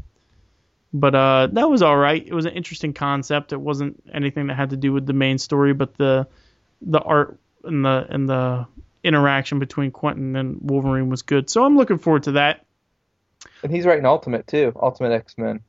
but uh, that was all right. It was an interesting concept. It wasn't anything that had to do with the main story, but the the art and the and the interaction between Quentin and Wolverine was good. So I'm looking forward to that. And he's writing Ultimate too. Ultimate X Men.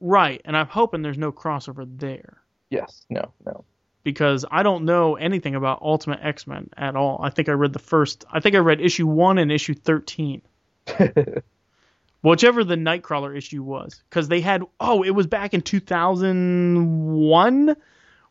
Right, and I'm hoping there's no crossover there. Yes. No. No. because I don't know anything about Ultimate X Men at all. I think I read the first. I think I read issue one and issue thirteen, whichever the Nightcrawler issue was, because they had. Oh, it was back in two thousand one,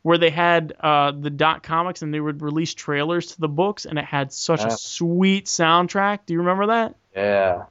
where they had uh, the dot comics and they would release trailers to the books, and it had such a Yeah. sweet soundtrack. Do you remember that? yeah.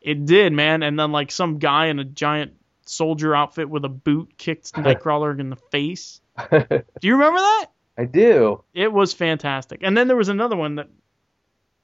It did, man. And then like some guy in a giant soldier outfit with a boot kicked Nightcrawler in the face. Do you remember that? I do. It was fantastic. And then there was another one that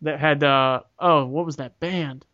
that had uh oh, what was that band?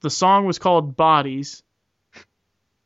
The song was called Bodies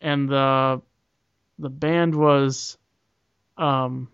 and the the band was um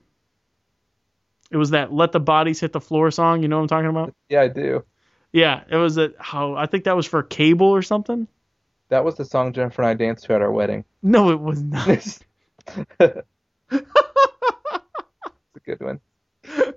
it was that Let the Bodies Hit the Floor song, you know what I'm talking about? Yeah, I do. Yeah, it was a how I think that was for cable or something. That was the song Jennifer and I danced to at our wedding. No, it was not. it's a good one.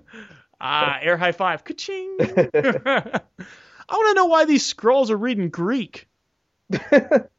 Ah, air high five. Ka-ching. I want to know why these Skrulls are reading Greek.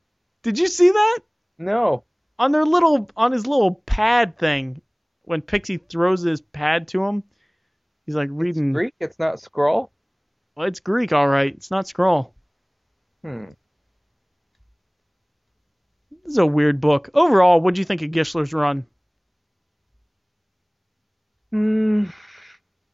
Did you see that? no. on their little on his little pad thing when Pixie throws his pad to him. He's like reading. Greek. It's not Skrull. Well, it's Greek, all right. It's not Skrull. Hmm. This is a weird book. Overall, what do you think of Gischler's run? Hmm.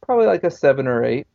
Probably like a seven or eight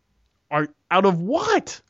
Are out of what?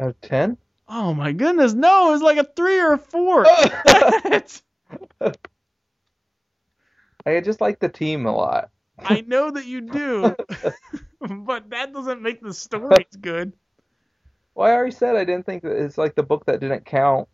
Out of ten. Oh my goodness, no! It was like a three or a four. I just like the team a lot. I know that you do, but that doesn't make the stories good. Well, I already said I didn't think that it's like the book that didn't count.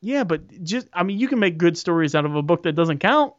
Yeah, but just I mean, you can make good stories out of a book that doesn't count.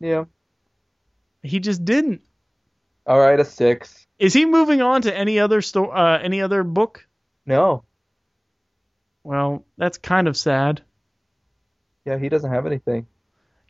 Yeah. He just didn't. All right, a six. Is he moving on to any other sto- uh, any other book? No. Well, that's kind of sad. Yeah, he doesn't have anything.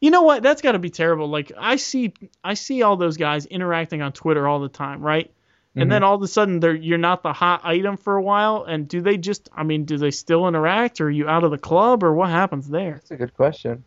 You know what? That's got to be terrible. Like I see I see all those guys interacting on Twitter all the time, right? And then all of a sudden they're you're not the hot item for a while and do they just I mean, do they still interact or are you out of the club or what happens there? That's a good question.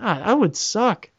God, that would suck.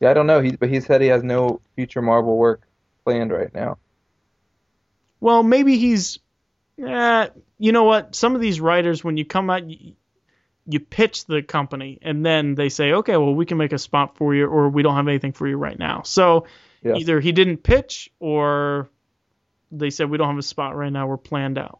Yeah, I don't know. He but he said he has no future Marvel work planned right now. Well, maybe he's eh, you know what? Some of these writers when you come out you, you pitch the company and then they say, "Okay, well, we can make a spot for you or we don't have anything for you right now." So, Yes. either he didn't pitch or they said we don't have a spot right now we're planned out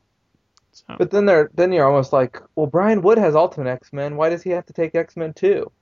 so But then they're then you're almost like, well, Brian Wood has Ultimate X Men. Why does he have to take X Men too?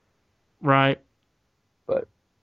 right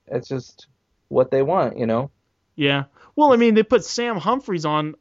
It's just what they want, you know. yeah well i mean they put sam humphries on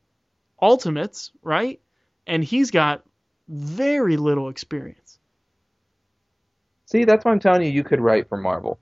ultimates right and he's got very little experience See, that's why I'm telling you, you could write for Marvel.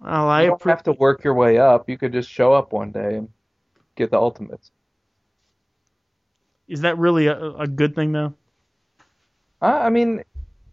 well i You don't have to work your way up. You could just show up one day and get the Ultimates. is that really a, a good thing though I I mean,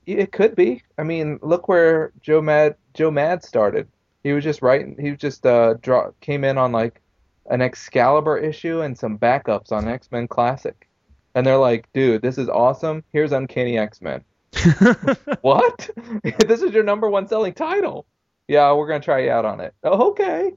it could be. I mean, look where Joe Mad Joe Mad started. He was just writing. He was just uh draw came in on like an Excalibur issue and some backups on X Men Classic, and they're like, "Dude, this is awesome. Here's Uncanny X Men." what? this is your number one selling title. Yeah, we're gonna try you out on it. Oh, okay.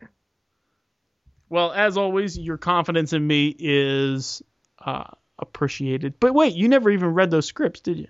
well as always your confidence in me is uh, appreciated but wait you never even read those scripts did you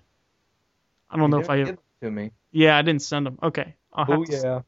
i don't know if i to me. yeah i didn't send them okay Oh to yeah.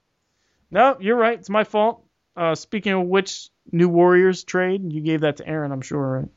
No, you're right. It's my fault. Uh, speaking of which, New Warriors trade, you gave that to Aaron, I'm sure, right?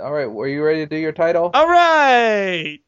All right, were you ready to do your title? All right,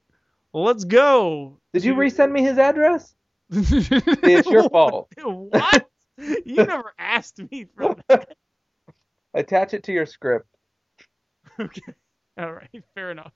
let's go. Did you resend me his address? It's your fault. what? You never asked me for that. Attach it to your script. Okay. All right. Fair enough.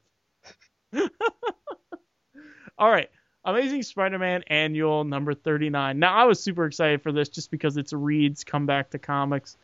All right. Amazing Spider-Man Annual number 39. Now I was super excited for this just because it's Reed's comeback to comics.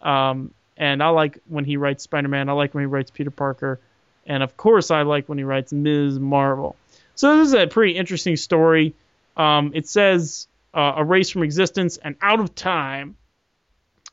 Um, and I like when he writes Spider-Man. I like when he writes Peter Parker. And of course I like when he writes Ms. Marvel. So this is a pretty interesting story. Um, it says uh, erased from existence and out of time.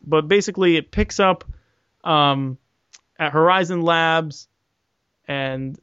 But basically it picks up um, at Horizon Labs and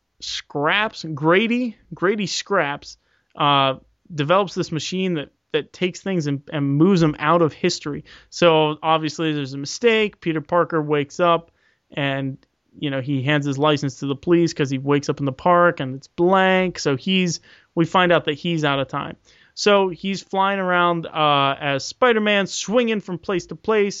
Scraps Grady Grady Scraps uh, develops this machine that that takes things and, and moves them out of history. So obviously there's a mistake. Peter Parker wakes up and you know he hands his license to the police because he wakes up in the park and it's blank. So he's we find out that he's out of time. So he's flying around uh, as Spider-Man, swinging from place to place,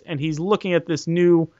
and he's looking at this new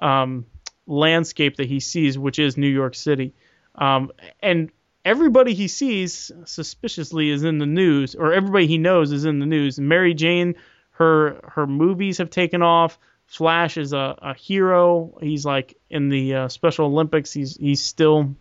um, landscape that he sees, which is New York City. Um, and everybody he sees suspiciously is in the news, or everybody he knows is in the news. Mary Jane, her her movies have taken off. Flash is a, a hero. He's like in the uh, Special Olympics. He's he's still,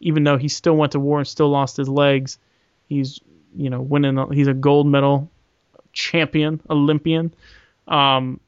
even though he still went to war and still lost his legs, he's you know winning. He's a gold medal champion, Olympian. Um,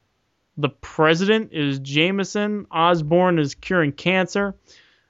the president is Jameson. Osborn is curing cancer.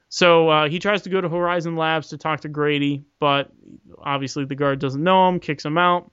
So uh, he tries to go to Horizon Labs to talk to Grady, but obviously the guard doesn't know him, kicks him out.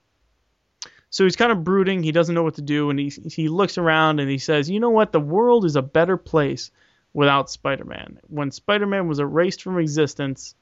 So he's kind of brooding. He doesn't know what to do, and he he looks around and he says, "You know what? The world is a better place without Spider-Man. When Spider-Man was erased from existence,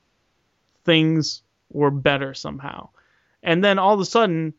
things were better somehow." And then all of a sudden,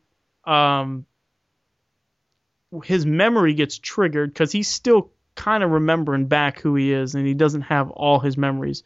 um, his memory gets triggered because he's still kind of remembering back who he is, and he doesn't have all his memories.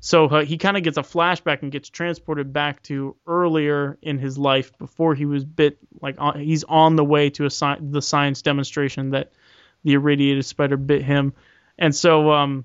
So uh, he kind of gets a flashback and gets transported back to earlier in his life before he was bit. Like on, he's on the way to a sci- the science demonstration that the irradiated spider bit him, and so um,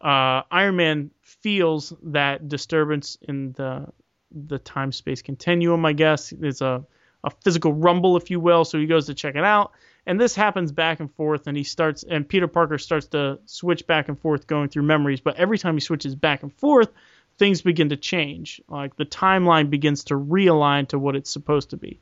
uh, Iron Man feels that disturbance in the the time space continuum. I guess it's a a physical rumble, if you will. So he goes to check it out, and this happens back and forth, and he starts, and Peter Parker starts to switch back and forth, going through memories. But every time he switches back and forth, things begin to change. Like the timeline begins to realign to what it's supposed to be.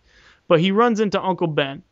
But he runs into Uncle Ben.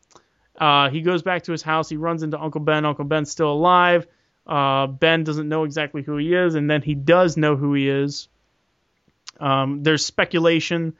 Uh, he goes back to his house. He runs into Uncle Ben. Uncle Ben's still alive. Uh, ben doesn't know exactly who he is, and then he does know who he is. Um, there's speculation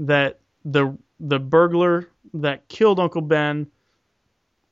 that the the burglar that killed Uncle Ben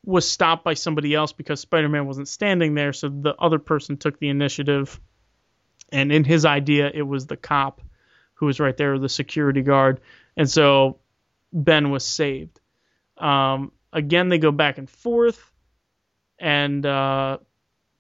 was stopped by somebody else because Spider-Man wasn't standing there, so the other person took the initiative. And in his idea, it was the cop who was right there, the security guard, and so Ben was saved. Um, again, they go back and forth, and uh,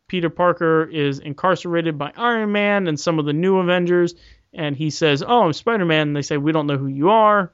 Peter Parker is incarcerated by Iron Man and some of the new Avengers, and he says, "Oh, I'm Spider-Man," and they say, "We don't know who you are."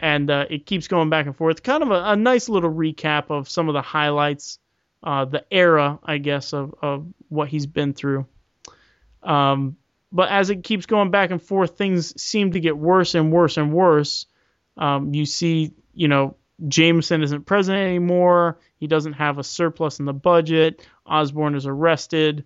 And uh, it keeps going back and forth. Kind of a, a, nice little recap of some of the highlights, uh, the era, I guess, of, of what he's been through. Um, but as it keeps going back and forth, things seem to get worse and worse and worse. Um, you see, you know, Jameson isn't president anymore. He doesn't have a surplus in the budget. Osborn is arrested,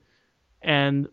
and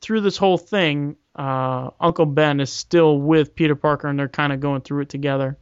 through this whole thing, uh, Uncle Ben is still with Peter Parker, and they're kind of going through it together.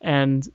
And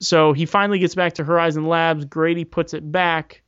so he finally gets back to Horizon Labs. Grady puts it back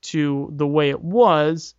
to the way it was,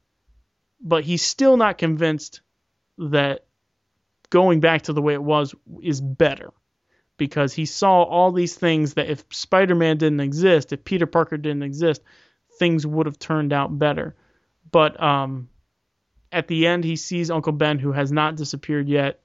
but he's still not convinced that going back to the way it was is better because he saw all these things that if Spider-Man didn't exist, if Peter Parker didn't exist, things would have turned out better. But um, at the end, he sees Uncle Ben, who has not disappeared yet,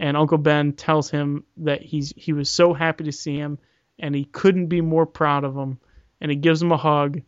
and Uncle Ben tells him that he's he was so happy to see him and he couldn't be more proud of him and he gives him a hug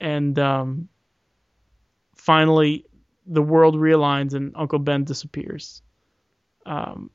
and um, finally the world realigns and Uncle Ben disappears. Um,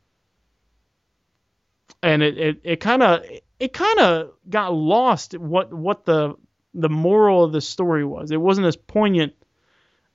and it it kind of it kind of got lost what what the the moral of the story was. It wasn't as poignant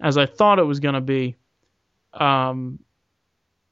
as I thought it was going to be. Um,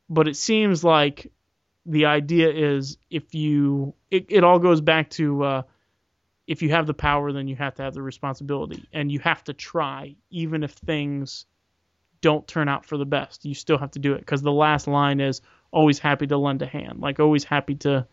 but it seems like the idea is if you it, it all goes back to uh, if you have the power then you have to have the responsibility and you have to try even if things don't turn out for the best. You still have to do it because the last line is always happy to lend a hand, like always happy to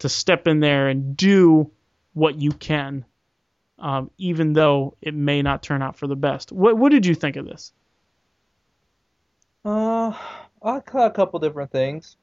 to step in there and do what you can, um, even though it may not turn out for the best. What what did you think of this? Uh, a couple different things.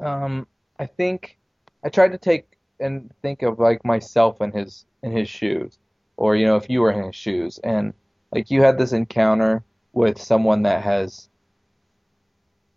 Um, I think I tried to take and think of like myself in his in his shoes, or you know, if you were in his shoes, and like you had this encounter with someone that has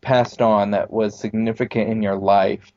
passed on that was significant in your life,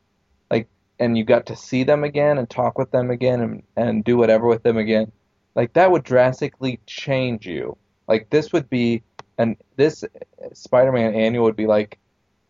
like, and you got to see them again and talk with them again and and do whatever with them again, like that would drastically change you. Like this would be, and this Spider-Man annual would be like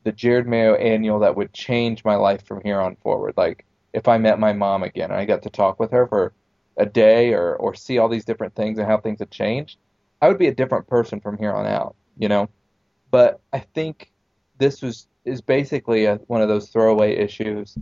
the Jared Mayo annual that would change my life from here on forward. Like if I met my mom again and I got to talk with her for a day or or see all these different things and how things have changed, I would be a different person from here on out, you know. But I think this was is basically a, one of those throwaway issues.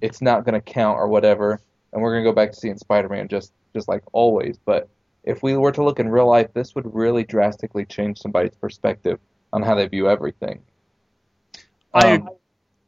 It's not going to count or whatever, and we're going to go back to seeing Spider-Man just just like always. But if we were to look in real life, this would really drastically change somebody's perspective on how they view everything. I Um,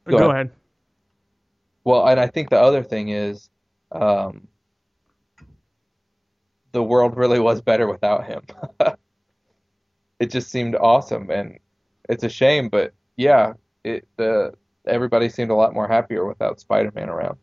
go, go ahead. Well, and I think the other thing is, um, the world really was better without him. it just seemed awesome, and it's a shame, but yeah, it the everybody seemed a lot more happier without Spider-Man around.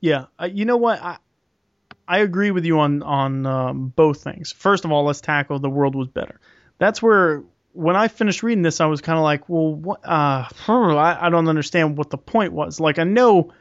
Yeah, uh, you know what? I I agree with you on on um, both things. First of all, let's tackle the world was better. That's where when I finished reading this, I was kind of like, well, what? Uh, I, I don't understand what the point was. Like, I know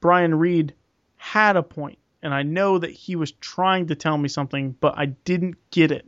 Brian Reed had a point, and I know that he was trying to tell me something, but I didn't get it.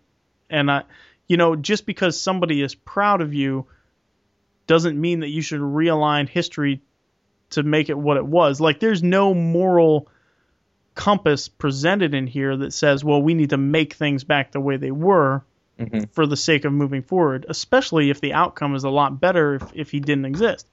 And I, you know, just because somebody is proud of you doesn't mean that you should realign history to make it what it was. Like, there's no moral compass presented in here that says, well, we need to make things back the way they were hmm for the sake of moving forward, especially if the outcome is a lot better if, if he didn't exist.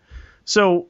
So,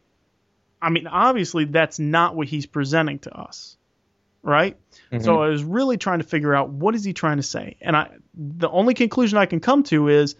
I mean, obviously, that's not what he's presenting to us, right? So I was really trying to figure out what is he trying to say, and I the only conclusion I can come to is,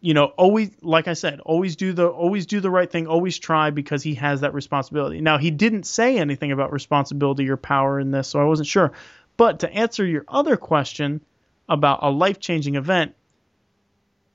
you know, always like I said, always do the always do the right thing, always try because he has that responsibility. Now he didn't say anything about responsibility or power in this, so I wasn't sure. But to answer your other question about a life changing event,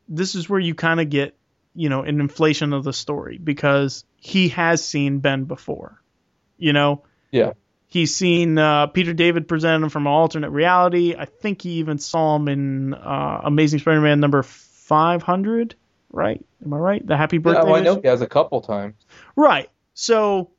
this is where you kind of get, you know, an inflation of the story because he has seen Ben before. You know, yeah, He's seen uh, Peter David present him from an alternate reality. I think he even saw him in uh, Amazing Spider-Man number 500. Right? Am I right? The Happy yeah. Birthday. Well, I know he has a couple times. Right. So,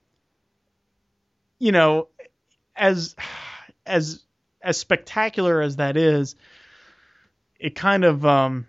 you know, as as as spectacular as that is, it kind of um,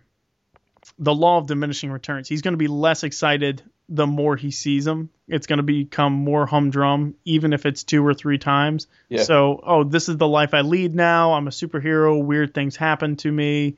the law of diminishing returns. He's going to be less excited the more he sees them. It's going to become more humdrum, even if it's two or three times. Yeah. So, oh, this is the life I lead now. I'm a superhero. Weird things happen to me,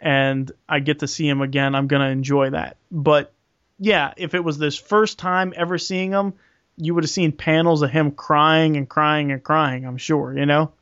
and I get to see him again. I'm going to enjoy that. But yeah, if it was this first time ever seeing him, you would have seen panels of him crying and crying and crying. I'm sure, you know.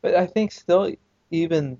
But I think still, even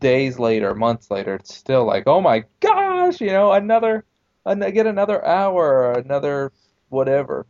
days later, months later, it's still like, oh my gosh, you know, another, an- get another hour, or another whatever.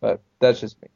But that's just me.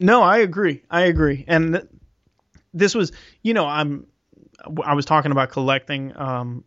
No, I agree. I agree. And th- this was, you know, I'm I was talking about collecting um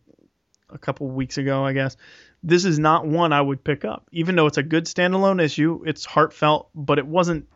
a couple weeks ago, I guess. This is not one I would pick up. Even though it's a good standalone issue, it's heartfelt, but it wasn't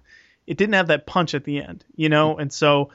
it didn't have that punch at the end, you know? And so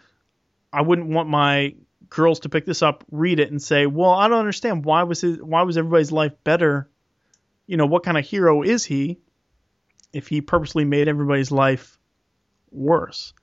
I wouldn't want my girls to pick this up, read it and say, "Well, I don't understand why was his why was everybody's life better? You know, what kind of hero is he if he purposely made everybody's life worse?"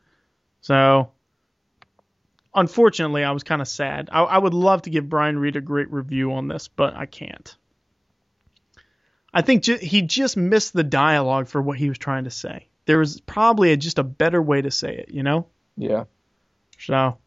So, unfortunately, I was kind of sad. I, I would love to give Brian Reed a great review on this, but I can't. I think ju- he just missed the dialogue for what he was trying to say. There was probably a, just a better way to say it, you know? Yeah. So,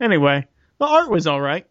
anyway, the art was all right.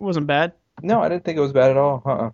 It wasn't bad. No, I didn't think it was bad at all. Uh-uh.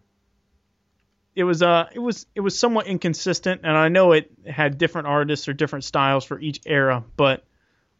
It was uh it was it was somewhat inconsistent and I know it had different artists or different styles for each era, but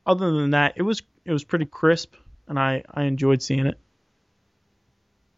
other than that, it was it was pretty crisp and I I enjoyed seeing it.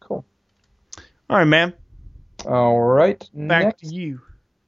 Cool. All right, man. All right. Back next to you.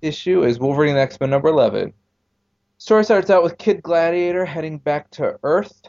issue is Wolverine X Men number 11. Story starts out with Kid Gladiator heading back to Earth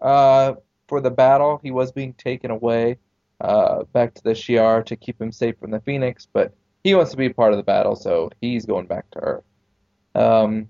uh, for the battle. He was being taken away uh, back to the Shi'ar to keep him safe from the Phoenix, but he wants to be part of the battle, so he's going back to Earth. Um,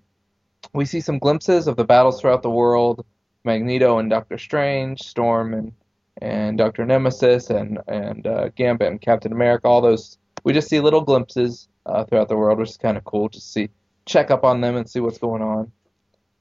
we see some glimpses of the battles throughout the world Magneto and Doctor Strange, Storm and, and Doctor Nemesis, and, and uh, Gambit and Captain America, all those. We just see little glimpses uh, throughout the world, which is kind of cool. Just see, check up on them and see what's going on.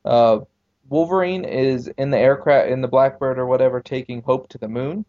Uh, Wolverine is in the aircraft, in the Blackbird or whatever, taking Hope to the moon.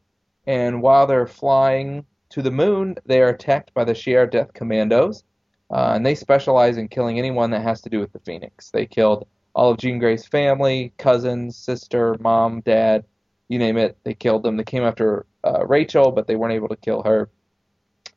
And while they're flying to the moon, they are attacked by the Shi'ar Death Commandos. Uh, and they specialize in killing anyone that has to do with the Phoenix. They killed all of Jean Grey's family, cousins, sister, mom, dad, you name it. They killed them. They came after uh, Rachel, but they weren't able to kill her.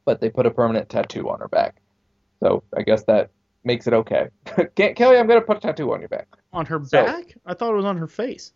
But they put a permanent tattoo on her back. So I guess that makes it okay. Kelly, I'm going to put a tattoo on your back. On her So- back? I thought it was on her face.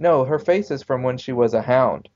No, her face is from when she was a hound.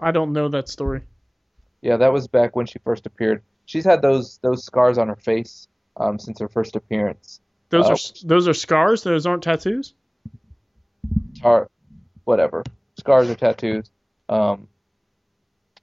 I don't know that story. Yeah, that was back when she first appeared. She's had those those scars on her face um, since her first appearance. Those Oh. are those are scars. Those aren't tattoos. Tar, whatever, scars or tattoos. Um,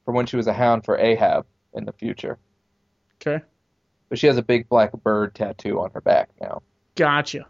from when she was a hound for Ahab in the future. Okay, But she has a big black bird tattoo on her back now. gotcha.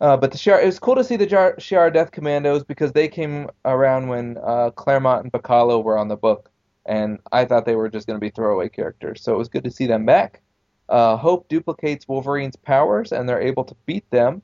Uh, but the Shi'ar, it was cool to see the Jar- Shi'ar Death Commandos because they came around when uh, Claremont and Bachalo were on the book, and I thought they were just going to be throwaway characters. So it was good to see them back. Uh, Hope duplicates Wolverine's powers, and they're able to beat them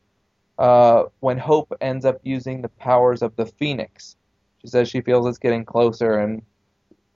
uh, when Hope ends up using the powers of the Phoenix. She says she feels it's getting closer, and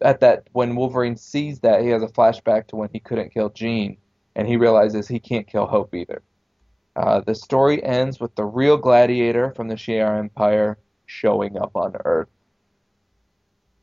at that, when Wolverine sees that, he has a flashback to when he couldn't kill Jean, and he realizes he can't kill Hope either. Uh, the story ends with the real gladiator from the Shi'ar Empire showing up on Earth.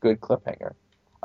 Good cliffhanger.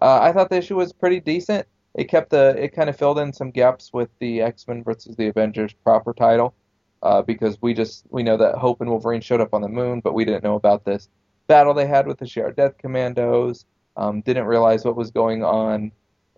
Uh, I thought the issue was pretty decent. It kept the it kind of filled in some gaps with the X Men versus the Avengers proper title, uh, because we just we know that Hope and Wolverine showed up on the moon, but we didn't know about this battle they had with the Shi'ar Death Commandos. Um, didn't realize what was going on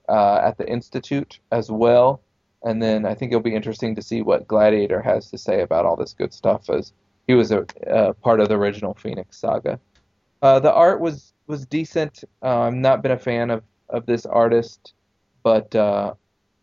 uh, at the Institute as well. And then I think it'll be interesting to see what Gladiator has to say about all this good stuff, as he was a uh, part of the original Phoenix saga. Uh, the art was was decent. Uh, I've not been a fan of, of this artist, but uh,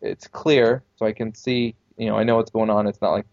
it's clear, so I can see. You know, I know what's going on. It's not like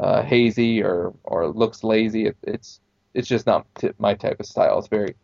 uh, hazy or or looks lazy. It, it's it's just not t- my type of style. It's very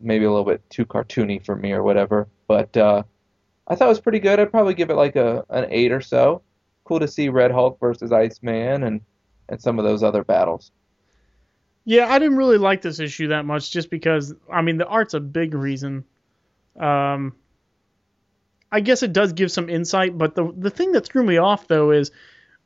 maybe a little bit too cartoony for me or whatever. But uh, I thought it was pretty good. I'd probably give it like a an eight or so. Cool to see Red Hulk versus Iceman and and some of those other battles. Yeah, I didn't really like this issue that much, just because I mean the art's a big reason. Um, I guess it does give some insight, but the the thing that threw me off though is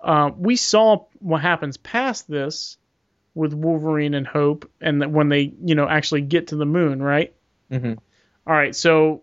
uh, we saw what happens past this with Wolverine and Hope, and that when they you know actually get to the moon, right? hmm All right, so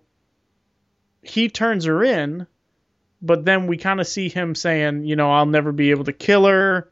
he turns her in, but then we kind of see him saying, you know, I'll never be able to kill her.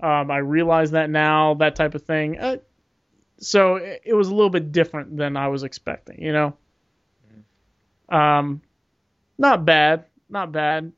Um, I realize that now, that type of thing. Uh, so it, it was a little bit different than I was expecting, you know. Um, not bad, not bad,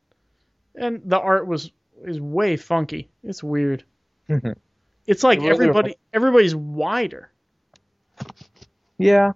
and the art was is way funky. It's weird. It's like everybody everybody's wider. Yeah.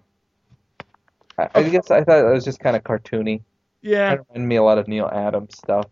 I, I guess I thought it was just kind of cartoony. Yeah. It reminded me a lot of Neal Adams stuff.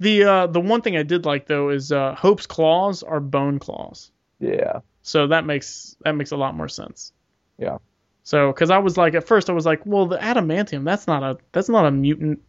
The uh, the one thing I did like though is uh, Hope's claws are bone claws, Yeah. so that makes that makes a lot more sense. Yeah. So, because I was like, at first I was like, well, the adamantium, that's not a that's not a mutant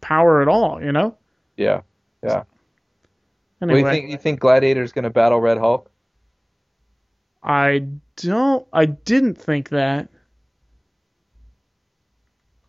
power at all, you know. Yeah. Anyway, What do you think? You think Gladiator's gonna battle Red Hulk? I don't, I didn't think that,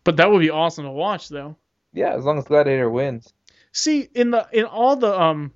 but that would be awesome to watch though. Yeah, as long as Gladiator wins. See, in the in all the um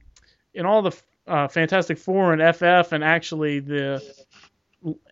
in all the uh, Fantastic Four and FF and actually the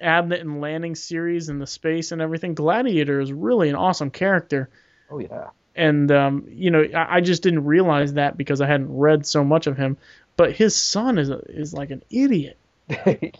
Abnett and Lanning series and the space and everything, Gladiator is really an awesome character. Oh yeah. And um, you know, I, I just didn't realize that because I hadn't read so much of him. But his son is a, is like an idiot.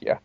yeah.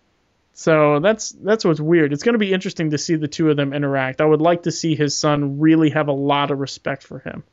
So that's that's what's weird. It's going to be interesting to see the two of them interact. I would like to see his son really have a lot of respect for him.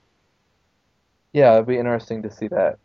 Yeah, it'd be interesting to see that.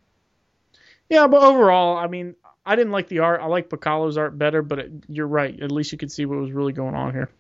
Yeah, but overall, I mean, I didn't like the art. I like Bachalo's art better, but it, you're right. At least you could see what was really going on here.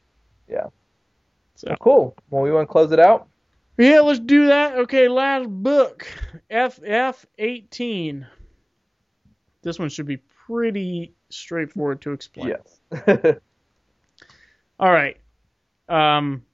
Yeah. So Well, cool. Well, we want to close it out. yeah, let's do that. Okay, last book, FF18. This one should be pretty straightforward to explain. Yes. All right. Um,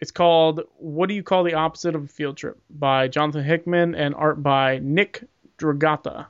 it's called "What Do You Call the Opposite of a Field Trip" by Jonathan Hickman and art by Nick Dragotta.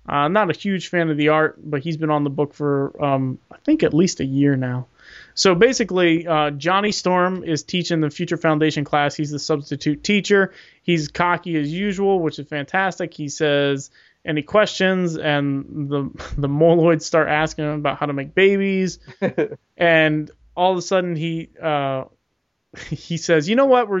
Uh, not a huge fan of the art, but he's been on the book for um, I think at least a year now. So basically, uh, Johnny Storm is teaching the Future Foundation class. He's the substitute teacher. He's cocky as usual, which is fantastic. He says any questions, and the the Moloids start asking him about how to make babies and all of a sudden he uh, he says, "You know what? We're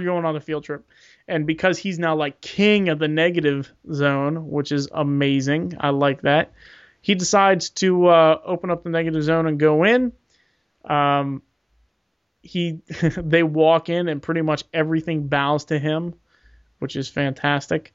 going on a field trip." And because he's now like king of the negative zone, which is amazing, I like that. He decides to uh, open up the negative zone and go in. Um, he they walk in and pretty much everything bows to him, which is fantastic.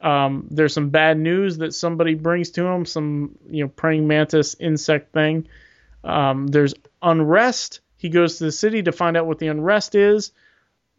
Um, there's some bad news that somebody brings to him, some you know praying mantis insect thing. Um, there's unrest. He goes to the city to find out what the unrest is.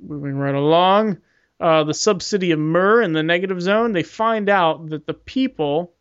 Moving right along, uh, the subcity of Mur in the negative zone, they find out that the people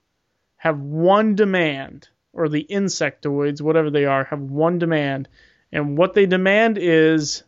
have one demand, or the insectoids, whatever they are, have one demand. And what they demand is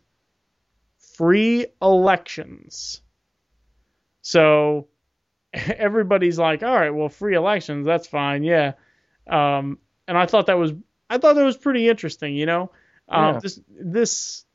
free elections. So everybody's like, all right, well, free elections, that's fine, yeah. Um, and I thought that was, I thought that was pretty interesting, you know. Um, Yeah. This this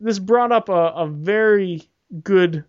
this brought up a, a very good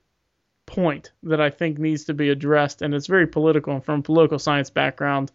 point that I think needs to be addressed, and it's very political. And from a political science background,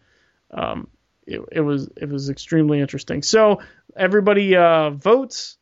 um, it, it was it was extremely interesting. So everybody uh, votes.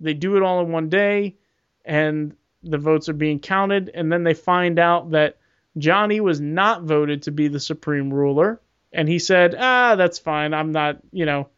They do it all in one day, and the votes are being counted. And then they find out that Johnny was not voted to be the supreme ruler, and he said, "Ah, that's fine. I'm not, you know."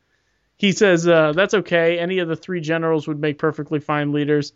He says, uh, "That's okay. Any of the three generals would make perfectly fine leaders."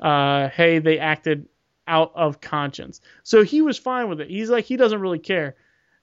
Uh, hey, they acted out of conscience. So he was fine with it. He's like, he doesn't really care.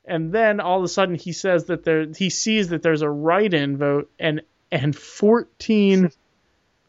And then all of a sudden he says that there, he sees that there's a write-in vote and and 14,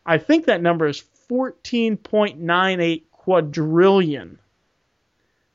I think that number is 14.98 quadrillion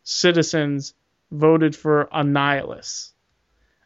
citizens voted for Annihilus.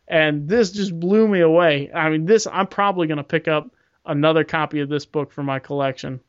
And this just blew me away. I mean, this I'm probably going to pick up another copy of this book for my collection.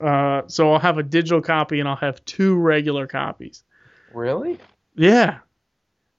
Uh, so I'll have a digital copy and I'll have two regular copies. really? Yeah,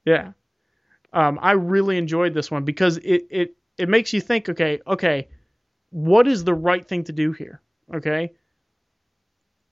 yeah. Um, I really enjoyed this one because it, it it makes you think. Okay, okay, what is the right thing to do here? Okay,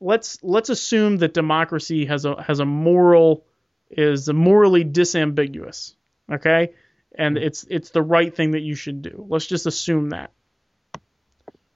let's let's assume that democracy has a has a moral is morally disambiguous. Okay, and it's it's the right thing that you should do. Let's just assume that.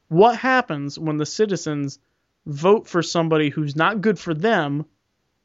What happens when the citizens vote for somebody who's not good for them,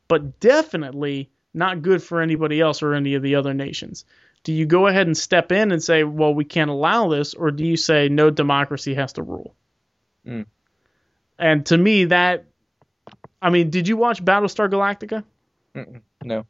but definitely not good for anybody else or any of the other nations. Do you go ahead and step in and say, well, we can't allow this, or do you say, no, democracy has to rule? Mm. And to me, that, I mean, did you watch Battlestar Galactica? Mm-mm. No.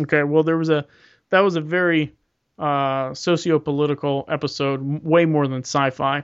Okay, well, there was a, that was a very uh, socio-political episode, way more than sci-fi.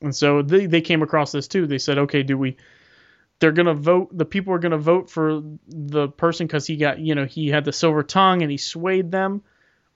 And so they, they came across this too. They said, okay, do we, they're going to vote, the people are going to vote for the person because he got, you know, he had the silver tongue and he swayed them.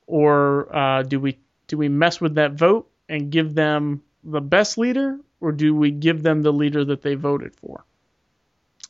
Or uh, do we, do we mess with that vote and give them the best leader? Or do we give them the leader that they voted for?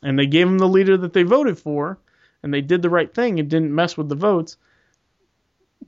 And they gave him the leader that they voted for, and they did the right thing and didn't mess with the votes.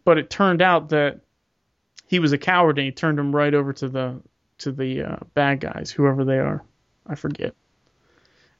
But it turned out that he was a coward and he turned him right over to the to the uh, bad guys, whoever they are. I forget.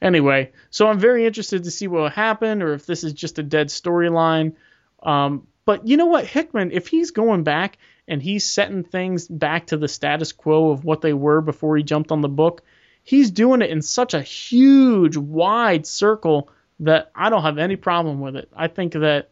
Anyway, so I'm very interested to see what will happen or if this is just a dead storyline. Um, but you know what, Hickman, if he's going back and he's setting things back to the status quo of what they were before he jumped on the book, he's doing it in such a huge, wide circle that I don't have any problem with it. I think that,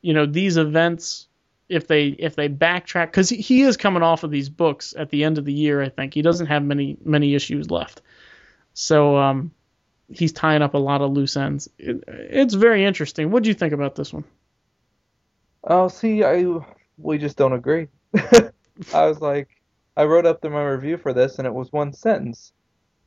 you know, these events, if they if they backtrack because he, he is coming off of these books at the end of the year. I think he doesn't have many many issues left, so um, he's tying up a lot of loose ends. It, it's very interesting. What do you think about this one? Oh, see, I we just don't agree. I was like, I wrote up the, my review for this, and it was one sentence.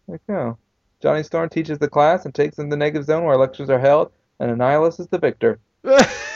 Like, no. Johnny Storm teaches the class and takes them to the negative zone where lectures are held, and Annihilus is the victor.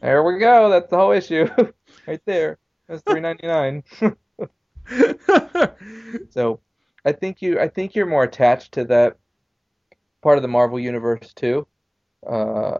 there we go. That's the whole issue, right there. That's three ninety nine. so, I think you, I think you're more attached to that part of the Marvel universe too. Uh,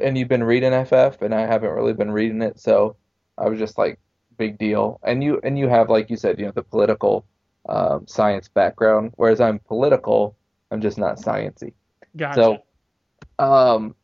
and you've been reading FF, and I haven't really been reading it, so I was just like, big deal. And you and you have, like you said, you know, the political um, science background, whereas I'm political, I'm just not sciency. Gotcha. So, um,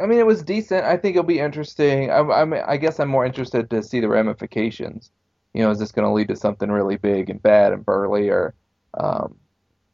I mean, it was decent. I think it'll be interesting. I'm, I'm, I guess I'm more interested to see the ramifications. You know, is this going to lead to something really big and bad and burly, or, um,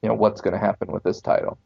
you know, what's going to happen with this title?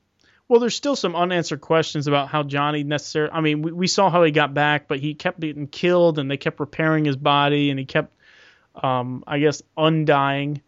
Well, there's still some unanswered questions about how Johnny necessarily. I mean, we, we saw how he got back, but he kept getting killed, and they kept repairing his body, and he kept, um, I guess, undying.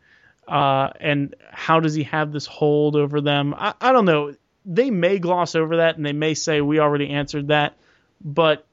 Uh, and how does he have this hold over them? I, I don't know. They may gloss over that, and they may say we already answered that, but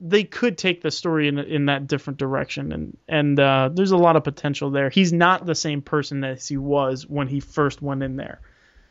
they could take the story in in that different direction, and and uh, there's a lot of potential there. He's not the same person as he was when he first went in there.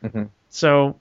Mhm. So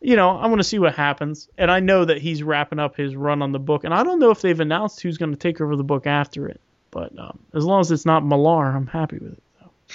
you know, I want to see what happens. And I know that he's wrapping up his run on the book. And I don't know if they've announced who's going to take over the book after it. But um, as long as it's not Malar, I'm happy with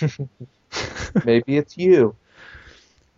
it. Maybe it's you.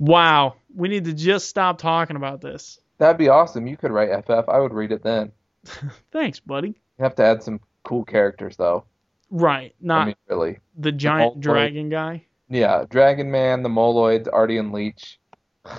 Wow. We need to just stop talking about this. That'd be awesome. You could write FF. I would read it then. Thanks, buddy. You have to add some cool characters, though. Right. Not I mean, really. the giant Moloid. dragon guy. Yeah, Dragon Man, the Moloids, Artie and Leech.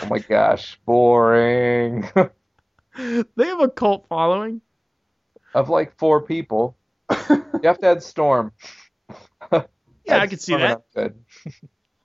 Oh my gosh, boring. They have a cult following. of like four people. You have to add Storm. Yeah, I could see Storm that.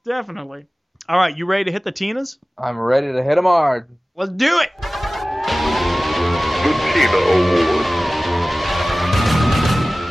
Definitely. All right. You ready to hit the Tinas? I'm ready to hit them hard. Let's do it. The Tina Award.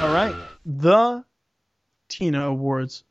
All right. The Tina Awards.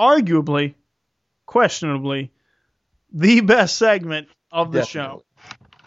Arguably, questionably, the best segment of the show.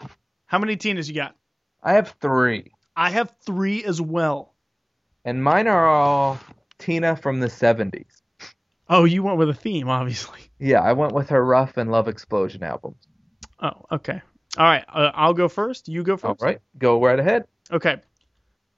Definitely. How many Tinas you got? I have three, I have three as well. and mine are all Tina from the 70s. Oh, you went with a theme, obviously. Yeah, I went with her Rough and Love Explosion albums. Oh, okay. All right. Uh, I'll go first. You go first. right, go right ahead. Okay.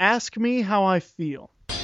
Ask me how I feel. Waiting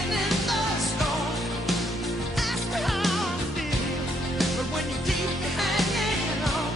in the storm, ask me how I feel. But when you keep me hanging on,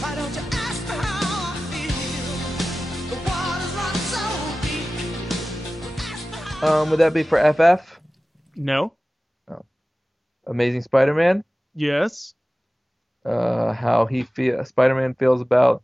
why don't you ask me how I feel? The water's running so deep. Ask me how Um, would that be for FF? No. Amazing Spider-Man? Yes. Uh, how he feel Spider-Man feels about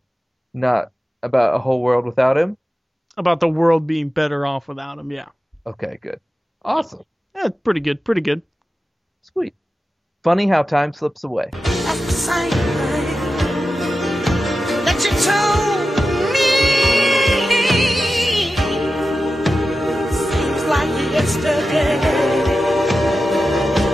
not about a whole world without him? About the world being better off without him. Yeah. Okay, good. Awesome. Yeah, pretty good. Pretty good. Sweet. Funny how time slips away.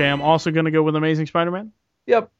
Okay. I'm also going to go with Amazing Spider Man. Yep.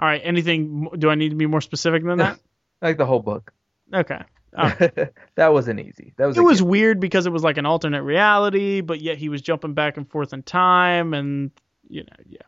All right. Anything? Do I need to be more specific than that? Like the whole book. Okay. Right. that wasn't easy. That was it was weird because it was like an alternate reality, but yet he was jumping back and forth in time, and you know, yeah,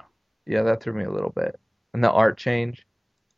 Yeah, that threw me a little bit. And the art change.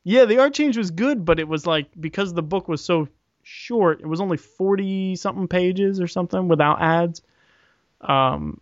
yeah. The art change was good, but it was like because the book was so short, it was only forty something pages or something without ads. Um,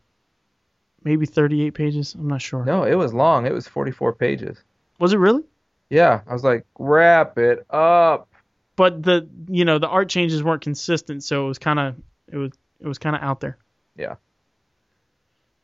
maybe thirty-eight pages. I'm not sure. No, it was long. It was 44 pages. Was it really? Yeah, I was like, wrap it up. But the you know the art changes weren't consistent, so it was kind of it was it was kind of out there. Yeah.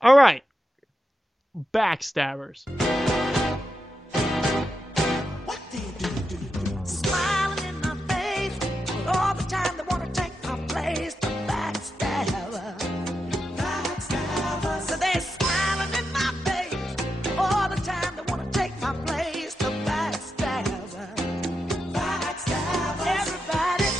All right. Backstabbers.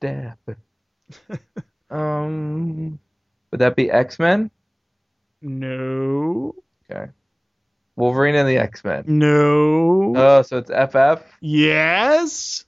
Backstab. um, would that be X Men? No. Okay. Wolverine and the X Men. No. Oh, so it's FF. yes.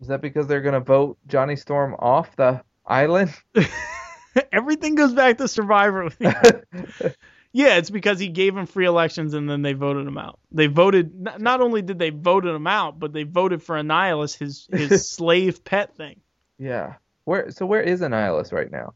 Is that because they're gonna vote Johnny Storm off the island? Everything goes back to Survivor. yeah, it's because he gave him free elections and then they voted him out. They voted. Not, not only did they vote him out, but they voted for Annihilus, his his slave pet thing. yeah. Where? So where is Annihilus right now?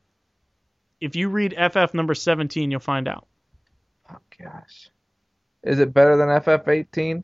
If you read FF number 17, you'll find out. Oh gosh. Is it better than FF eighteen?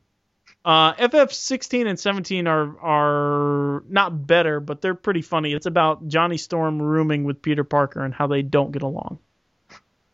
Uh, FF 16 and 17 are are not better, but they're pretty funny. It's about Johnny Storm rooming with Peter Parker and how they don't get along.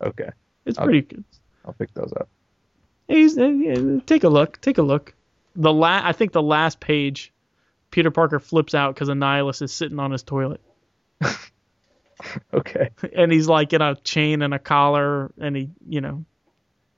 Okay. It's Okay. pretty good. I'll pick those up. He's, uh, yeah, take a look. Take a look. The la- I think the last page, Peter Parker flips out because Annihilus is sitting on his toilet, Okay. and he's like in a chain and a collar, and he, you know,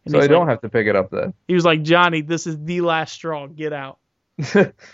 and So I he's don't have to pick it up then. He was like, Johnny, this is the last straw. Get out.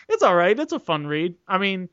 It's all right. It's a fun read. I mean,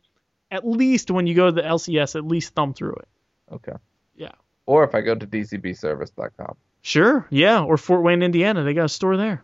at least when you go to the LCS, at least thumb through it. okay. Yeah. Or if I go to dcbservice.com. Sure. Yeah. Or Fort Wayne, Indiana. They got a store there.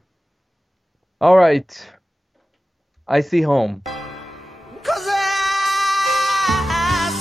All right. I see home. I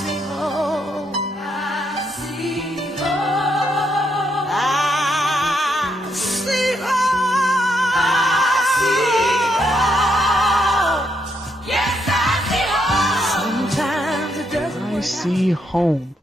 see home. I see home. I see home. I see home. Yes, I see home. Sometimes I see home.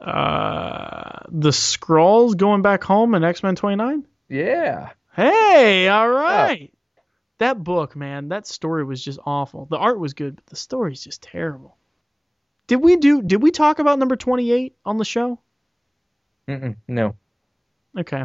Uh, the Skrulls going back home in X Men 29? Yeah. Hey, all oh. right. That book, man, that story was just awful. The art was good, but the story's just terrible. Did we do? Did we talk about number 28 on the show? Mm-mm, no. Okay.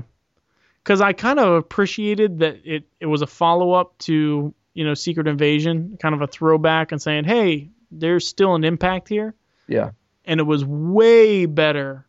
Because I kind of appreciated that it, it was a follow up to, you know, Secret Invasion, kind of a throwback and saying, hey, there's still an impact here. Yeah. And it was way better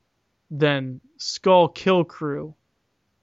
than Skrull Kill Krew.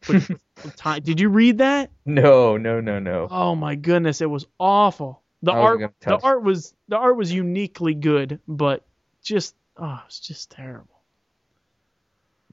Which was the time. Did you read that? No, no, no, no. Oh my goodness, it was awful. The art the art was the art was uniquely good, but just oh, it's just terrible.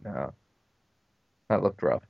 No. That looked rough.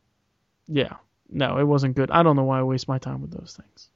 Yeah. No, it wasn't good. I don't know why I waste my time with those things.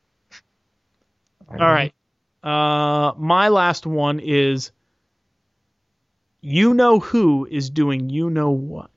All right. Uh, my last one is you know who is doing you know what.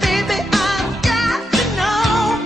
Baby, I've got to know.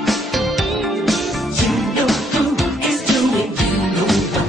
You know who is doing you know what.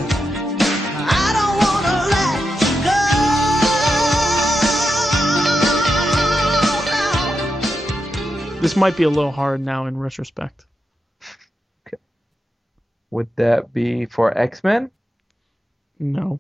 I don't wanna let you go. No. This might be a little hard now in retrospect. Would that be for X Men? No.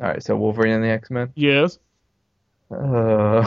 All right, so Wolverine and the X Men. Yes. Uh,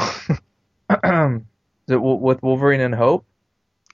is it w- with Wolverine and Hope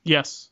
Yes.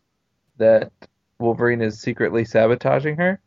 that Wolverine is secretly sabotaging her?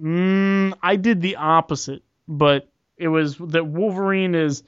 Mm, I did the opposite, but it was that Wolverine is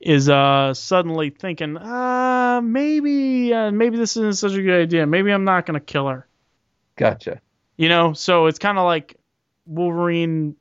is uh suddenly thinking, uh maybe uh, maybe this isn't such a good idea. Maybe I'm not gonna kill her. Gotcha. You know, so it's kind of like Wolverine.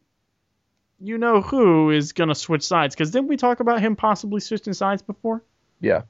You know who is gonna switch sides? Because didn't we talk about him possibly switching sides before? Yeah.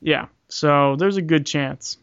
Yeah. So there's a good chance.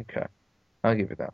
Okay. I'll give you that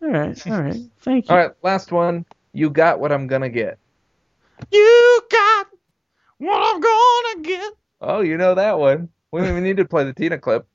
one. All right. All right. Thank you. All right, last one. You got what I'm gonna get. You got what I'm gonna get. Oh, you know that one. We don't even need to play the Tina clip.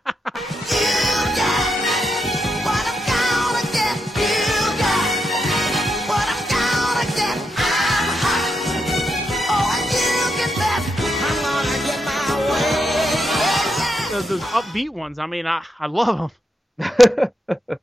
those upbeat ones. I mean, I I love them.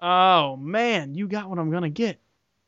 Oh man, you got what I'm gonna get.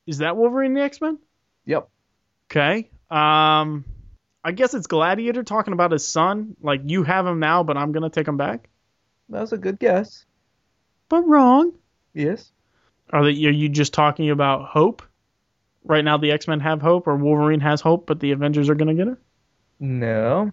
Is that Wolverine the X Men? Yep. Okay. Um, I guess it's Gladiator talking about his son. Like you have him now, but I'm gonna take him back. That was a good guess. But wrong. Yes. Are they? Are you just talking about Hope? Right now, the X Men have Hope, or Wolverine has Hope, but the Avengers are gonna get her. No.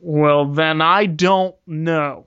Well, then I don't know.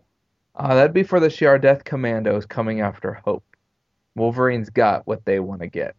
Uh, that'd be for the Shi'ar Death Commandos coming after Hope. Wolverine's got what they want to get.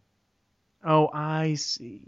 Oh, I see.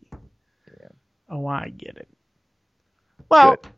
Oh, I get it. Well, Good.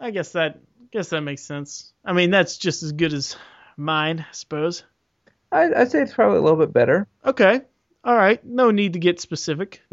I guess that guess that makes sense. I mean, that's just as good as mine, I suppose. I, I'd say it's probably a little bit better. Okay. All right. No need to get specific.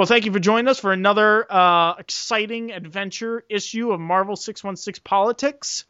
Well, thank you for joining us for another uh, exciting adventure issue of Marvel 616 Politics.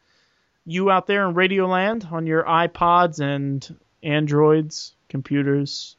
You out there in Radioland on your iPods and Androids, computers,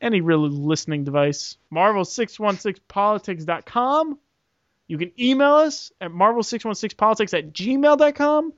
any really listening device. Marvel616politics.com. You can email us at marvel616politics at gmail.com.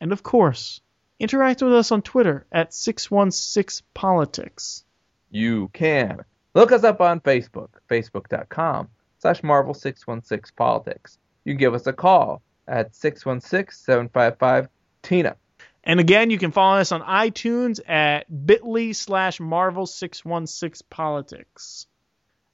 And of course, interact with us on Twitter at 616politics. you can. Look us up on Facebook, facebook.com slash Marvel616Politics. You can give us a call at 616-755-TINA. And again, you can follow us on iTunes at bit.ly slash Marvel616Politics.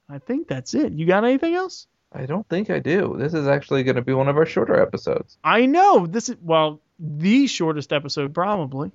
I think that's it. You got anything else? I don't think I do. This is actually going to be one of our shorter episodes. I know. This is, well, the shortest episode, probably.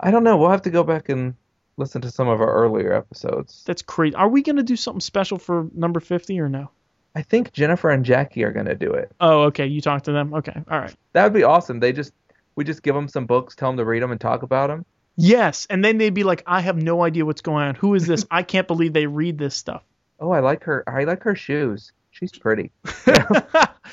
I don't know. We'll have to go back and listen to some of our earlier episodes. That's crazy. Are we going to do something special for number 50 or no? I think Jennifer and Jackie are going to do it. Oh, okay. You talked to them? Okay. All right. That would be awesome. They just we just give them some books, tell them to read them and talk about them. Yes. And then they'd be like, I have no idea what's going on. Who is this? I can't believe they read this stuff. Oh, I like her. I like her shoes. She's pretty. I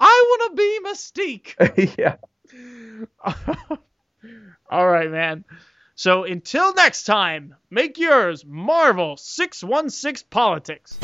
want to be Mystique. yeah. All right, man. So until next time, make yours Marvel 616 Politics.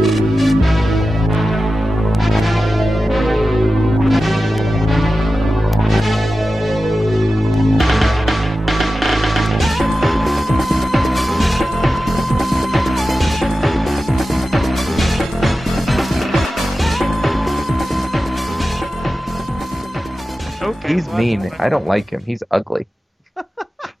He's mean. I don't like him. He's ugly.